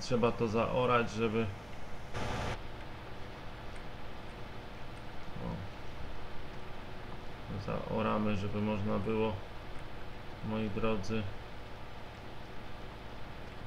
trzeba to zaorać, żeby o. zaoramy, żeby można było moi drodzy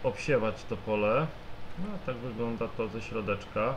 obsiewać to pole. No a tak wygląda to ze środeczka.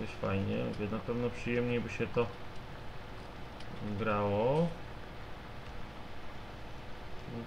Dość fajnie, mówię, na pewno przyjemniej by się to grało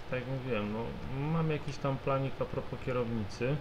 tak jak mówiłem, no, mam jakiś tam planik a propos kierownicy.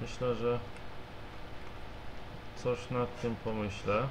Myślę, że coś nad tym pomyślę.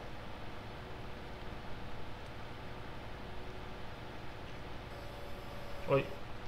Oj,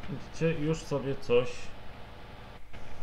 widzicie, już sobie coś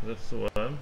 zepsułem.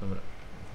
Dobra,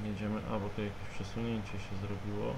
jedziemy. A, bo tu jakieś przesunięcie się zrobiło.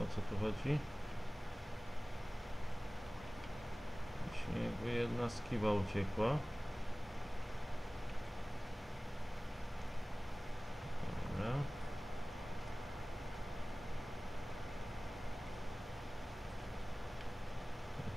O co tu chodzi? Właśnie jakby jedna skiwa uciekła.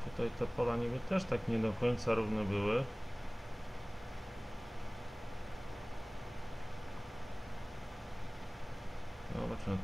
Tutaj te pola niby też tak nie do końca równe były.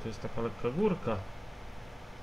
Tu jest taka lekka górka.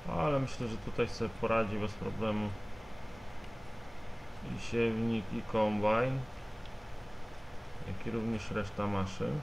Ale myślę, że tutaj sobie poradzi bez problemu. I siewnik, i kombajn. Jak i również reszta maszyn.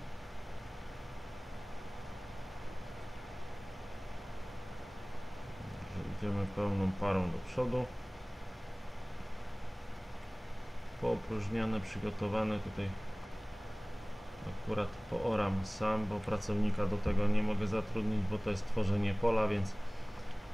Idziemy pełną parą do przodu. Poopróżniane, przygotowane tutaj akurat pooram sam, bo pracownika do tego nie mogę zatrudnić, bo to jest tworzenie pola, więc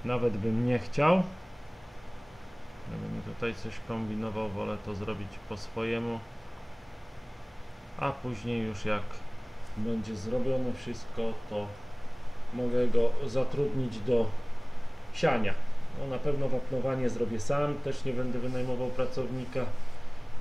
nawet bym nie chciał. Gdybym tutaj coś kombinował, wolę to zrobić po swojemu. A później już jak będzie zrobione wszystko, to mogę go zatrudnić do siania. No na pewno wapnowanie zrobię sam, też nie będę wynajmował pracownika.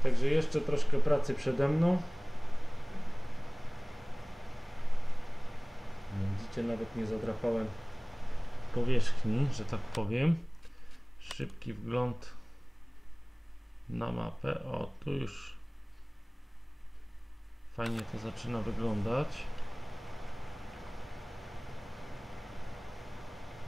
Także jeszcze troszkę pracy przede mną. Widzicie, nawet nie zadrapałem powierzchni, że tak powiem. Szybki wgląd na mapę. O, tu już fajnie to zaczyna wyglądać.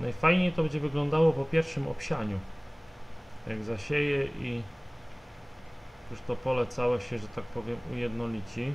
Najfajniej to będzie wyglądało po pierwszym obsianiu. Jak zasieję i już to pole całe się, że tak powiem, ujednolici.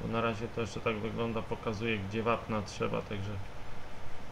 Bo na razie to jeszcze tak wygląda, pokazuje gdzie wapna trzeba, także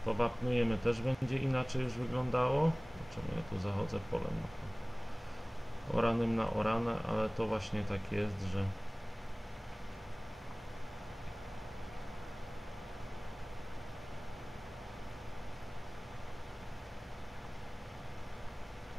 powapnujemy też będzie inaczej już wyglądało. Czemu ja tu zachodzę polem na oranym na orane, ale to właśnie tak jest, że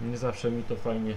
nie zawsze mi to fajnie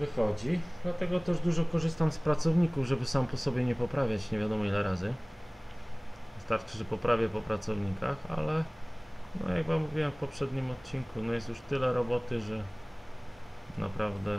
wychodzi, dlatego też dużo korzystam z pracowników, żeby sam po sobie nie poprawiać nie wiadomo ile razy. Wystarczy, że poprawię po pracownikach, ale no jak wam mówiłem w poprzednim odcinku, no jest już tyle roboty, że naprawdę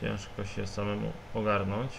ciężko się samemu ogarnąć.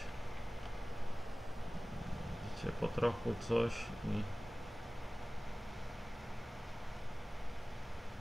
Widzicie, po trochu coś i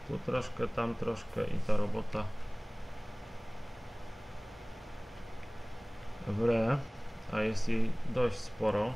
tu troszkę, tam troszkę i ta robota wre, a jest jej dość sporo.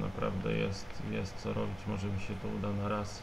Naprawdę jest, jest co robić. Może mi się to uda na raz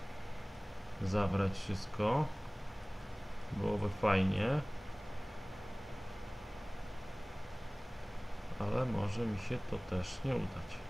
zabrać wszystko. Byłoby fajnie. Ale może mi się to też nie udać.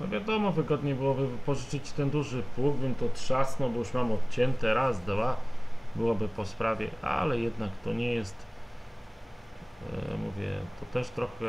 No wiadomo, wygodniej byłoby pożyczyć ten duży pług, bym to trzasnął, bo już mam odcięte, raz, dwa, byłoby po sprawie, ale jednak to nie jest, e, mówię, to też trochę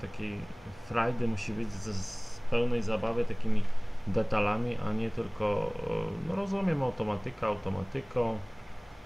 takiej frajdy musi być z, z pełnej zabawy takimi detalami, a nie tylko, e, no rozumiem, automatyka, automatyką,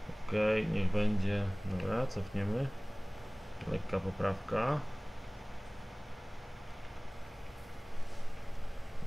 ok, niech będzie, dobra, cofniemy. Lekka poprawka.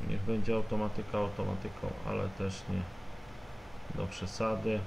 Niech będzie automatyka automatyką, ale też nie do przesady.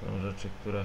Są rzeczy, które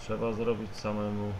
trzeba zrobić samemu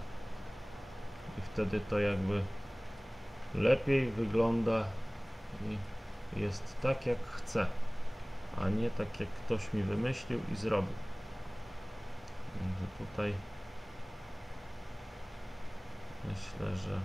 i wtedy to jakby lepiej wygląda i jest tak jak chcę, a nie tak jak ktoś mi wymyślił i zrobił. Także tutaj myślę, że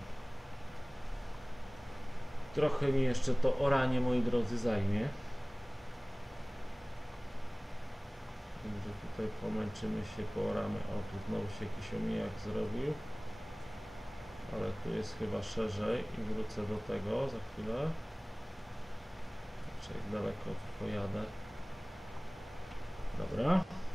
trochę mi jeszcze to oranie, moi drodzy, zajmie. Także tutaj pomęczymy się, pooramy. O, tu znowu się jakiś omijak zrobił. Ale tu jest chyba szerzej i wrócę do tego za chwilę. Czy jak daleko pojadę. Dobra.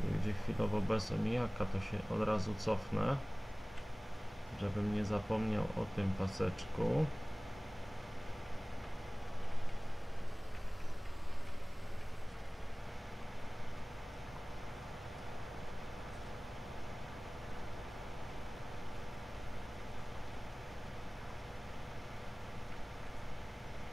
Gdzie chwilowo bez omijaka, to się od razu cofnę, żebym nie zapomniał o tym paseczku.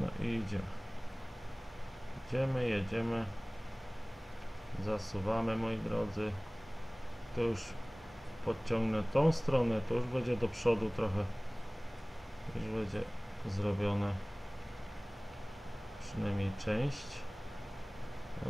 No idziemy. Idziemy, jedziemy. Zasuwamy, moi drodzy. To już podciągnę tą stronę, to już będzie do przodu trochę. Już będzie zrobione. Przynajmniej część.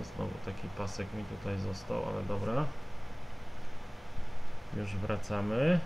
O, znowu taki pasek mi tutaj został, ale dobra. Już wracamy.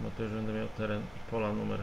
No to już będę miał teren pola numer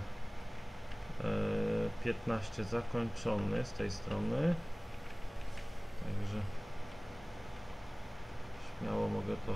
15 zakończony z tej strony. Także śmiało mogę to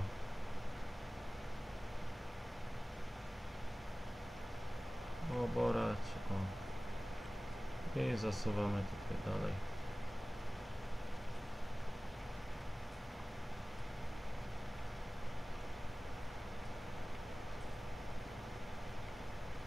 oborać. O. I zasuwamy tutaj dalej.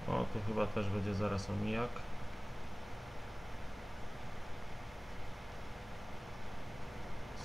O, tu chyba też będzie zaraz omijak.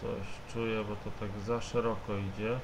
Coś czuję, bo to tak za szeroko idzie.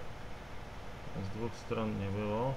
Z dwóch stron nie było.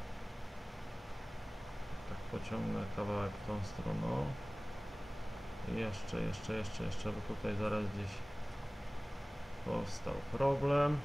Tak pociągnę kawałek tą stroną. I jeszcze, jeszcze, jeszcze, jeszcze, bo tutaj zaraz gdzieś powstał problem.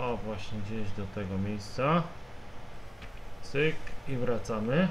O, właśnie gdzieś do tego miejsca. Cyk i wracamy.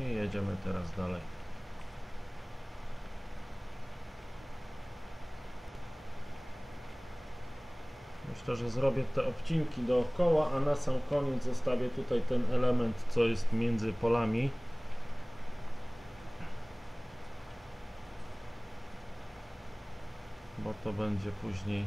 I jedziemy teraz dalej. Myślę, że zrobię te obcinki dookoła, a na sam koniec zostawię tutaj ten element, co jest między polami. Bo to będzie później...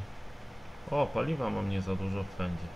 O, paliwa mam nie za dużo w fędzie.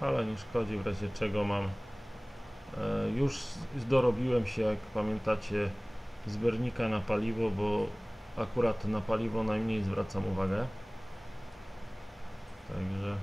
Ale nie szkodzi, w razie czego mam... E, już dorobiłem się, jak pamiętacie, zbiornika na paliwo, bo akurat na paliwo najmniej zwracam uwagę. Także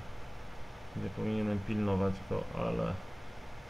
nie powinienem pilnować go, ale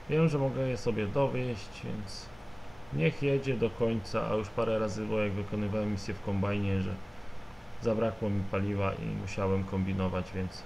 wiem, że mogę je sobie dowieść, więc niech jedzie do końca, a już parę razy było jak wykonywałem misję w kombajnie, że zabrakło mi paliwa i musiałem kombinować, więc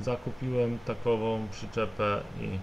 zakupiłem takową przyczepę i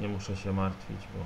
nie muszę się martwić, bo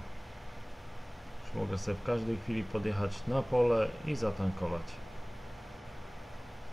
już mogę sobie w każdej chwili podjechać na pole i zatankować.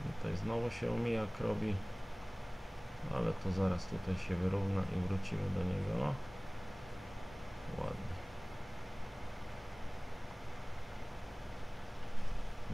Tutaj znowu się omijak robi, ale to zaraz tutaj się wyrówna i wrócimy do niego. Ładnie.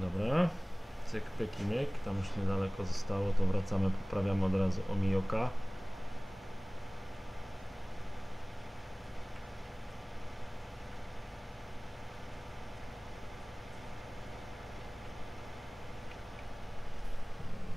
Dobra. Cyk, pyk i myk. Tam już niedaleko zostało, to wracamy, poprawiamy od razu omijoka.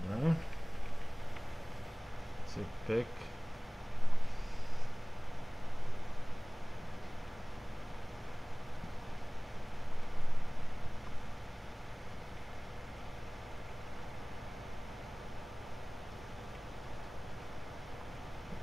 Dobra. Cyk, pyk.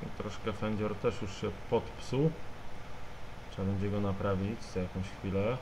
I Troszkę fędzior też już się podpsuł. Trzeba będzie go naprawić za jakąś chwilę.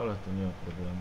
Ale to nie ma problemu.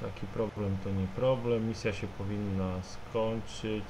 Taki problem to nie problem. Misja się powinna skończyć.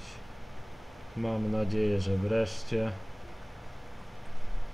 Mam nadzieję, że wreszcie.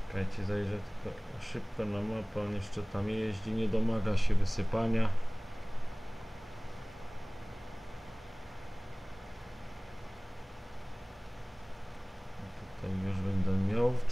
Czekajcie, zajrzę tylko szybko na mapę. On jeszcze tam jeździ, nie domaga się wysypania.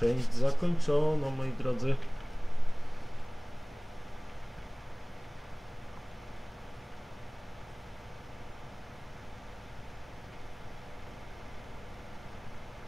część zakończono, moi drodzy.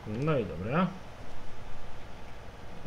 No i dobra.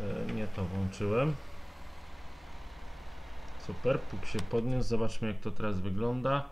E, nie to włączyłem. Super, puk się podniósł. Zobaczmy jak to teraz wygląda.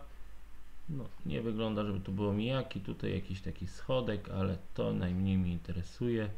No, nie wygląda, żeby tu było mijaki. Tutaj jakiś taki schodek, ale to najmniej mnie interesuje.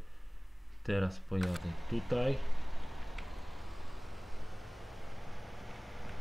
Teraz pojadę tutaj.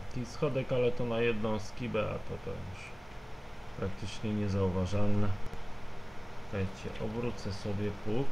Taki schodek, ale to na jedną skibę, a to to już praktycznie niezauważalne. Czekajcie, obrócę sobie pług.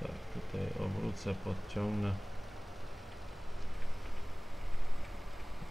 Tak, tutaj obrócę, podciągnę.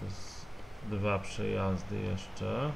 Z dwa przejazdy jeszcze.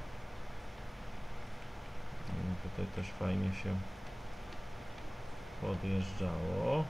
No, tutaj też fajnie się podjeżdżało.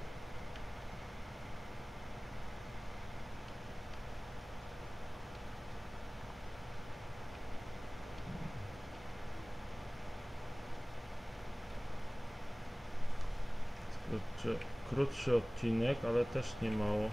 Krótszy, krótszy odcinek, ale też nie mało,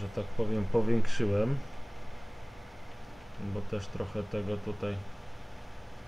że tak powiem, powiększyłem. Bo też trochę tego tutaj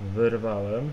wyrwałem.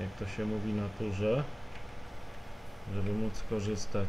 Jak to się mówi na turze, żeby móc korzystać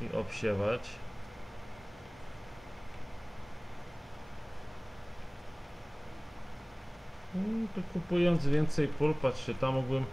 i obsiewać. To Kupując więcej pól, patrzcie, tam mógłbym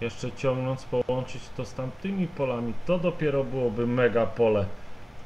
jeszcze ciągnąc połączyć to z tamtymi polami. To dopiero byłoby mega pole.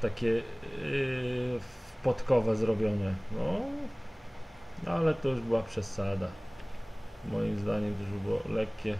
Takie yy, podkowe zrobione. No, ale to już była przesada. Moim zdaniem to już było lekkie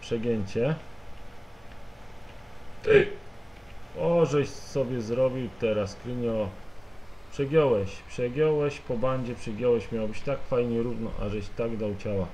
przegięcie. Ty! O, żeś sobie zrobił teraz, Krynio. Przegiąłeś, przegiąłeś po bandzie, przegiąłeś, miało być tak fajnie równo, a żeś tak dał ciała.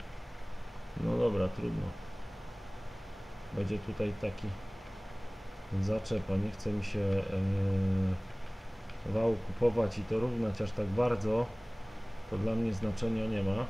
No dobra, trudno. Będzie tutaj taki zaczepa, nie chce mi się e, wał kupować i to równać aż tak bardzo, to dla mnie znaczenia nie ma.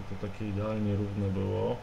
I to takie idealnie równe było.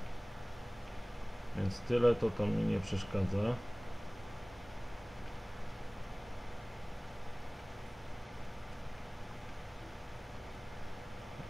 Więc tyle to tam mi nie przeszkadza.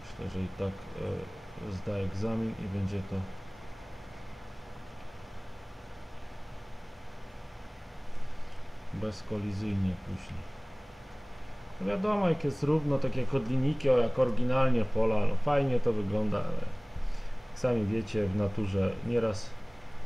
Myślę, że i tak e, zda egzamin i będzie to bezkolizyjnie później. No wiadomo, jak jest równo, tak jak od linijki, jak oryginalnie pola, no fajnie to wygląda, ale jak sami wiecie, w naturze nieraz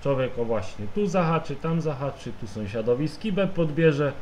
człowiek, o właśnie, tu zahaczy, tam zahaczy, tu sąsiadowi skibę podbierze,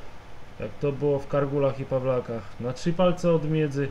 jak to było w Kargulach i Pawlakach, na trzy palce od miedzy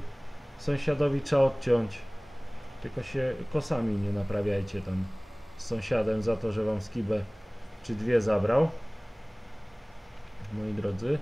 sąsiadowi trzeba odciąć. Tylko się kosami nie naprawiajcie tam z sąsiadem za to, że wam skibę czy dwie zabrał. Moi drodzy.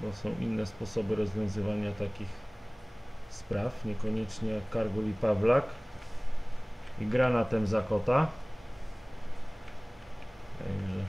Bo są inne sposoby rozwiązywania takich spraw. Niekoniecznie jak Kargul i Pawlak. I granatem za kota. Także.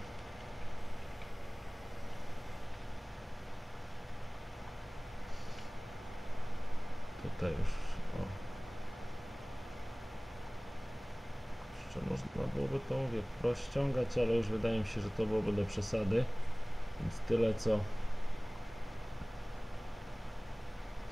Tutaj już. O. Jeszcze można byłoby to mówię rozciągać, ale już wydaje mi się, że to byłoby do przesady. Więc tyle co,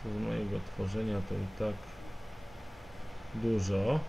co z mojego tworzenia to i tak dużo.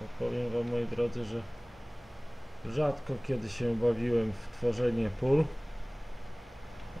Bo powiem Wam moi drodzy, że rzadko kiedy się bawiłem w tworzenie pól.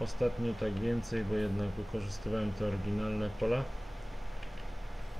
Ostatnio tak więcej, bo jednak wykorzystywałem te oryginalne pola.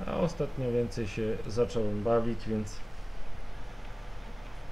A ostatnio więcej się zacząłem bawić, więc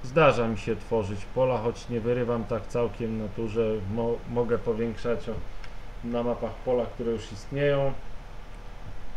zdarza mi się tworzyć pola, choć nie wyrywam tak całkiem na naturze. Mo mogę powiększać o, na mapach pola, które już istnieją,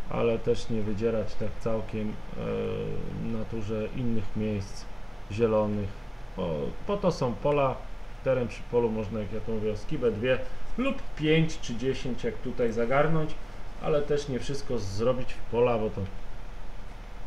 ale też nie wydzierać tak całkiem w naturze innych miejsc zielonych. Po, po to są pola. Teren przy polu można, jak ja to mówię, skibę dwie lub 5 czy 10 jak tutaj zagarnąć, ale też nie wszystko zrobić w pola, bo to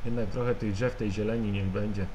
jednak trochę tych drzew, tej zieleni niech będzie.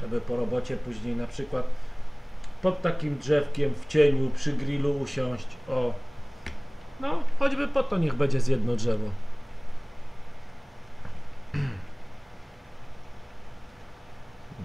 żeby po robocie później na przykład pod takim drzewkiem w cieniu przy grillu usiąść. O, no choćby po to niech będzie z jedno drzewo.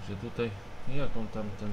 Że tutaj, jak on tam ten...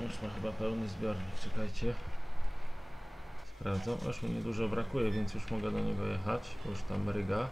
Już ma chyba pełny zbiornik, czekajcie. Sprawdzam, aż mi niedużo brakuje, więc już mogę do niego jechać, bo już tam ryga.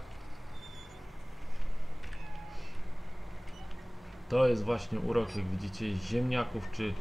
To jest właśnie urok, jak widzicie, ziemniaków czy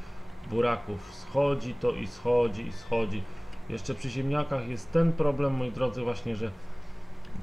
buraków. Schodzi to i schodzi i schodzi. Jeszcze przy ziemniakach jest ten problem, moi drodzy, właśnie, że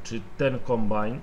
czy ten kombajn e,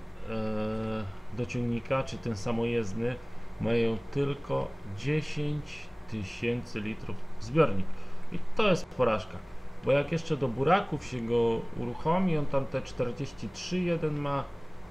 do ciągnika, czy ten samojezdny mają tylko 10 tysięcy litrów zbiornik. I to jest porażka. Bo jak jeszcze do buraków się go uruchomi, on tam te 43, jeden ma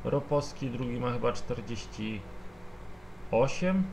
Roposki, drugi ma chyba 48.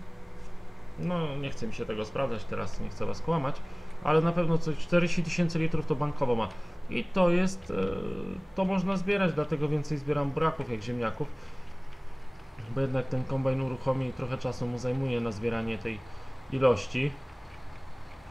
No, nie chce mi się tego sprawdzać teraz, nie chcę was kłamać, ale na pewno coś 40 tysięcy litrów to bankowo ma. I to jest, e, to można zbierać, dlatego więcej zbieram buraków jak ziemniaków. Bo jednak ten kombajn uruchomi i trochę czasu mu zajmuje na zbieranie tej ilości.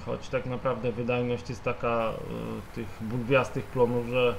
Choć tak naprawdę wydajność jest taka y, tych bulwiastych plonów, że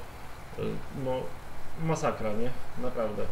y, no masakra, nie? Naprawdę.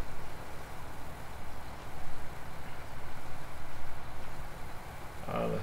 Ale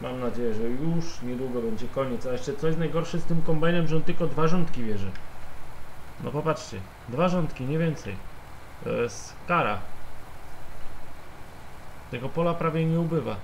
mam nadzieję, że już niedługo będzie koniec. A jeszcze co jest najgorsze z tym kombajnem, że on tylko dwa rządki bierze. No popatrzcie, dwa rządki, nie więcej. To jest kara. Tego pola prawie nie ubywa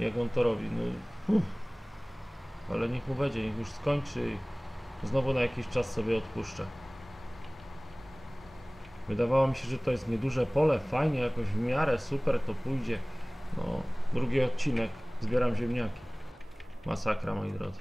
jak on to robi. No. Ale niech mu będzie, niech już skończy i znowu na jakiś czas sobie odpuszcza. Wydawało mi się, że to jest nieduże pole, fajnie, jakoś w miarę super to pójdzie. No, drugi odcinek, zbieram ziemniaki. Masakra, moi drodzy.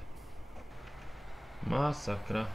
Masakra.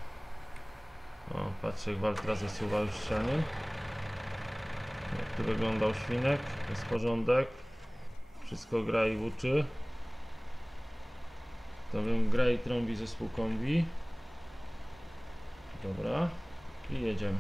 O, patrzę jak Waltra zasuwa już ścianie. Jak tu wyglądał świnek, jest porządek. Wszystko gra i uczy. To wiem, gra i trąbi zespół kombi. Dobra. I jedziemy.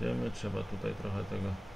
Jedziemy, trzeba tutaj trochę tego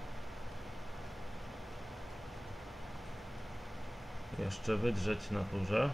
jeszcze wydrzeć na turze.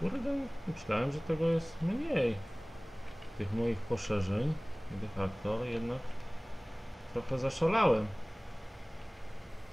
Kurde, myślałem, że tego jest mniej. Tych moich poszerzeń de facto, jednak trochę zaszalałem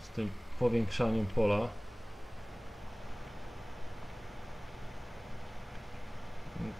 z tym powiększaniem pola.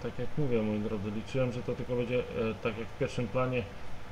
Tak jak mówię, moi drodzy, liczyłem, że to tylko będzie, e, tak jak w pierwszym planie,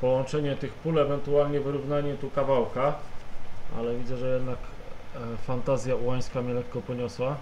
połączenie tych pól, ewentualnie wyrównanie tu kawałka, ale widzę, że jednak e, fantazja ułańska mnie lekko poniosła.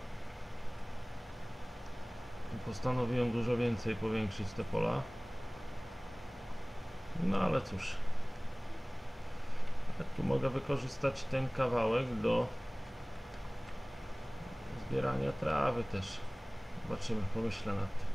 Postanowiłem dużo więcej powiększyć te pola. No ale cóż. Tu mogę wykorzystać ten kawałek do zbierania trawy też. Zobaczymy, pomyślę nad tym.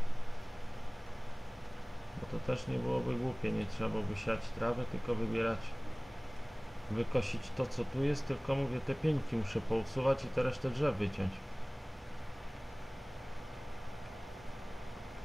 Bo to też nie byłoby głupie, nie trzeba byłoby siać trawy, tylko wybierać, wykosić to co tu jest, tylko mówię, te pieńki muszę pousuwać i te resztę drzew wyciąć.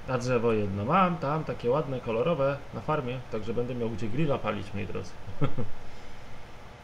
A drzewo jedno mam, tam takie ładne, kolorowe na farmie, także będę miał gdzie grilla palić, moi drodzy.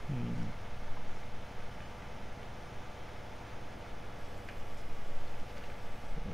Hmm.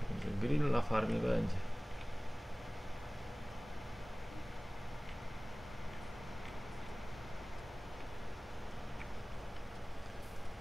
Także Grill na farmie będzie.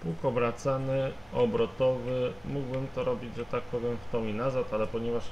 Pług obracany, obrotowy. Mógłbym to robić, że tak powiem, w tą i nazad, ale ponieważ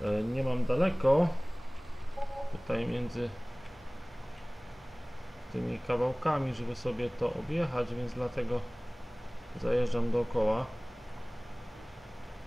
E, nie mam daleko tutaj między tymi kawałkami, żeby sobie to objechać, więc dlatego zajeżdżam dookoła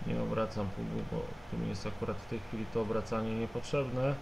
nie obracam pługu, bo tu mi jest akurat w tej chwili to obracanie niepotrzebne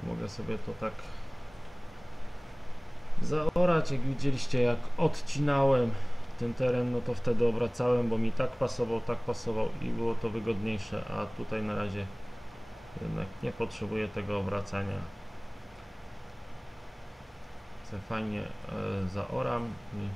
to mogę sobie to tak zaorać, jak widzieliście jak odcinałem ten teren, no to wtedy obracałem, bo mi tak pasował, tak pasował i było to wygodniejsze, a tutaj na razie jednak nie potrzebuję tego obracania. Se fajnie e, zaoram i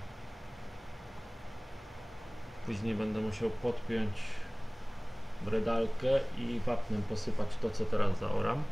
później będę musiał podpiąć bredalkę i wapnem posypać to, co teraz zaoram.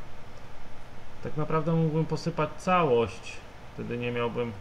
Tak naprawdę mógłbym posypać całość, wtedy nie miałbym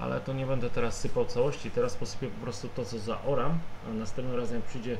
ale to nie będę teraz sypał całości, teraz posypię po prostu to, co zaoram, a następnym razem przyjdzie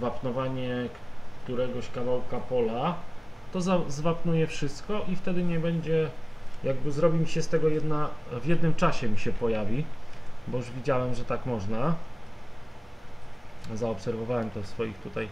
wapnowanie któregoś kawałka pola, to zwapnuję wszystko i wtedy nie będzie, jakby zrobi mi się z tego jedna, w jednym czasie mi się pojawi, bo już widziałem, że tak można. Zaobserwowałem to w swoich tutaj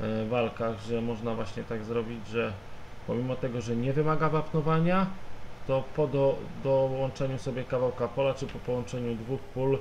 e, walkach, że można właśnie tak zrobić, że pomimo tego, że nie wymaga wapnowania, to po do, dołączeniu sobie kawałka pola, czy po połączeniu dwóch pól,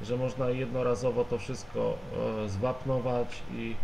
że można jednorazowo to wszystko e, zwapnować i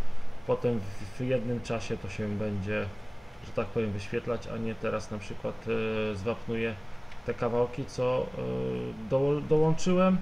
potem w, w jednym czasie to się będzie, że tak powiem, wyświetlać, a nie teraz na przykład e, zwapnuję te kawałki, co e, do, dołączyłem,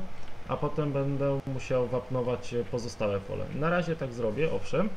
a potem będę musiał wapnować pozostałe pole. Na razie tak zrobię, owszem,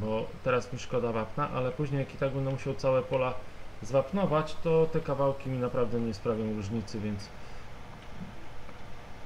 bo teraz mi szkoda wapna, ale później jak i tak będę musiał całe pola zwapnować, to te kawałki mi naprawdę nie sprawią różnicy, więc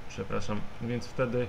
przepraszam, więc wtedy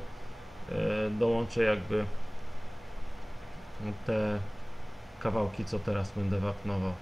e, dołączę jakby te kawałki, co teraz będę wapnował.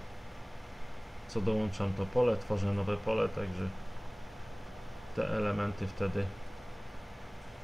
Co dołączam to pole, tworzę nowe pole, także te elementy wtedy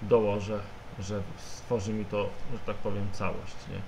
dołożę, że stworzy mi to, że tak powiem, całość, nie?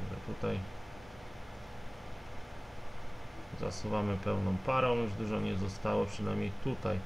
Dobra, tutaj Zasuwamy pełną parą, już dużo nie zostało, przynajmniej tutaj.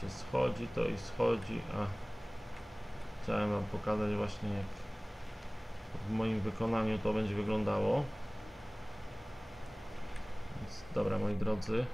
Się schodzi, to i schodzi, a chciałem Wam pokazać właśnie jak w moim wykonaniu to będzie wyglądało. Więc dobra, moi drodzy,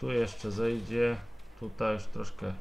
tu jeszcze zejdzie, tutaj już troszkę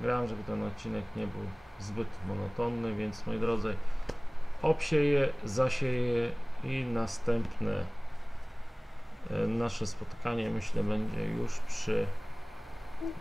gram, żeby ten odcinek nie był zbyt monotonny, więc moi drodzy, obsieję, zasieję i następne e, nasze spotkanie myślę będzie już przy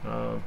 e,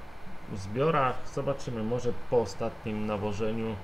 zbiorach. Zobaczymy, może po ostatnim nawożeniu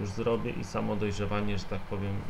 już zrobię i samo dojrzewanie, że tak powiem,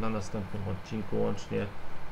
na następnym odcinku łącznie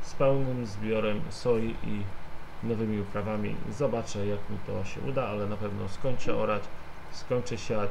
z pełnym zbiorem soi i nowymi uprawami. Zobaczę jak mi to się uda, ale na pewno skończę orać, skończę siać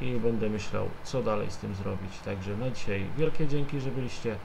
i będę myślał, co dalej z tym zrobić. Także na dzisiaj wielkie dzięki, że byliście.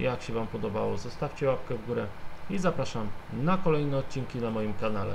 Jak się Wam podobało, zostawcie łapkę w górę i zapraszam na kolejne odcinki na moim kanale.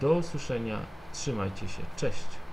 Do usłyszenia, trzymajcie się, cześć!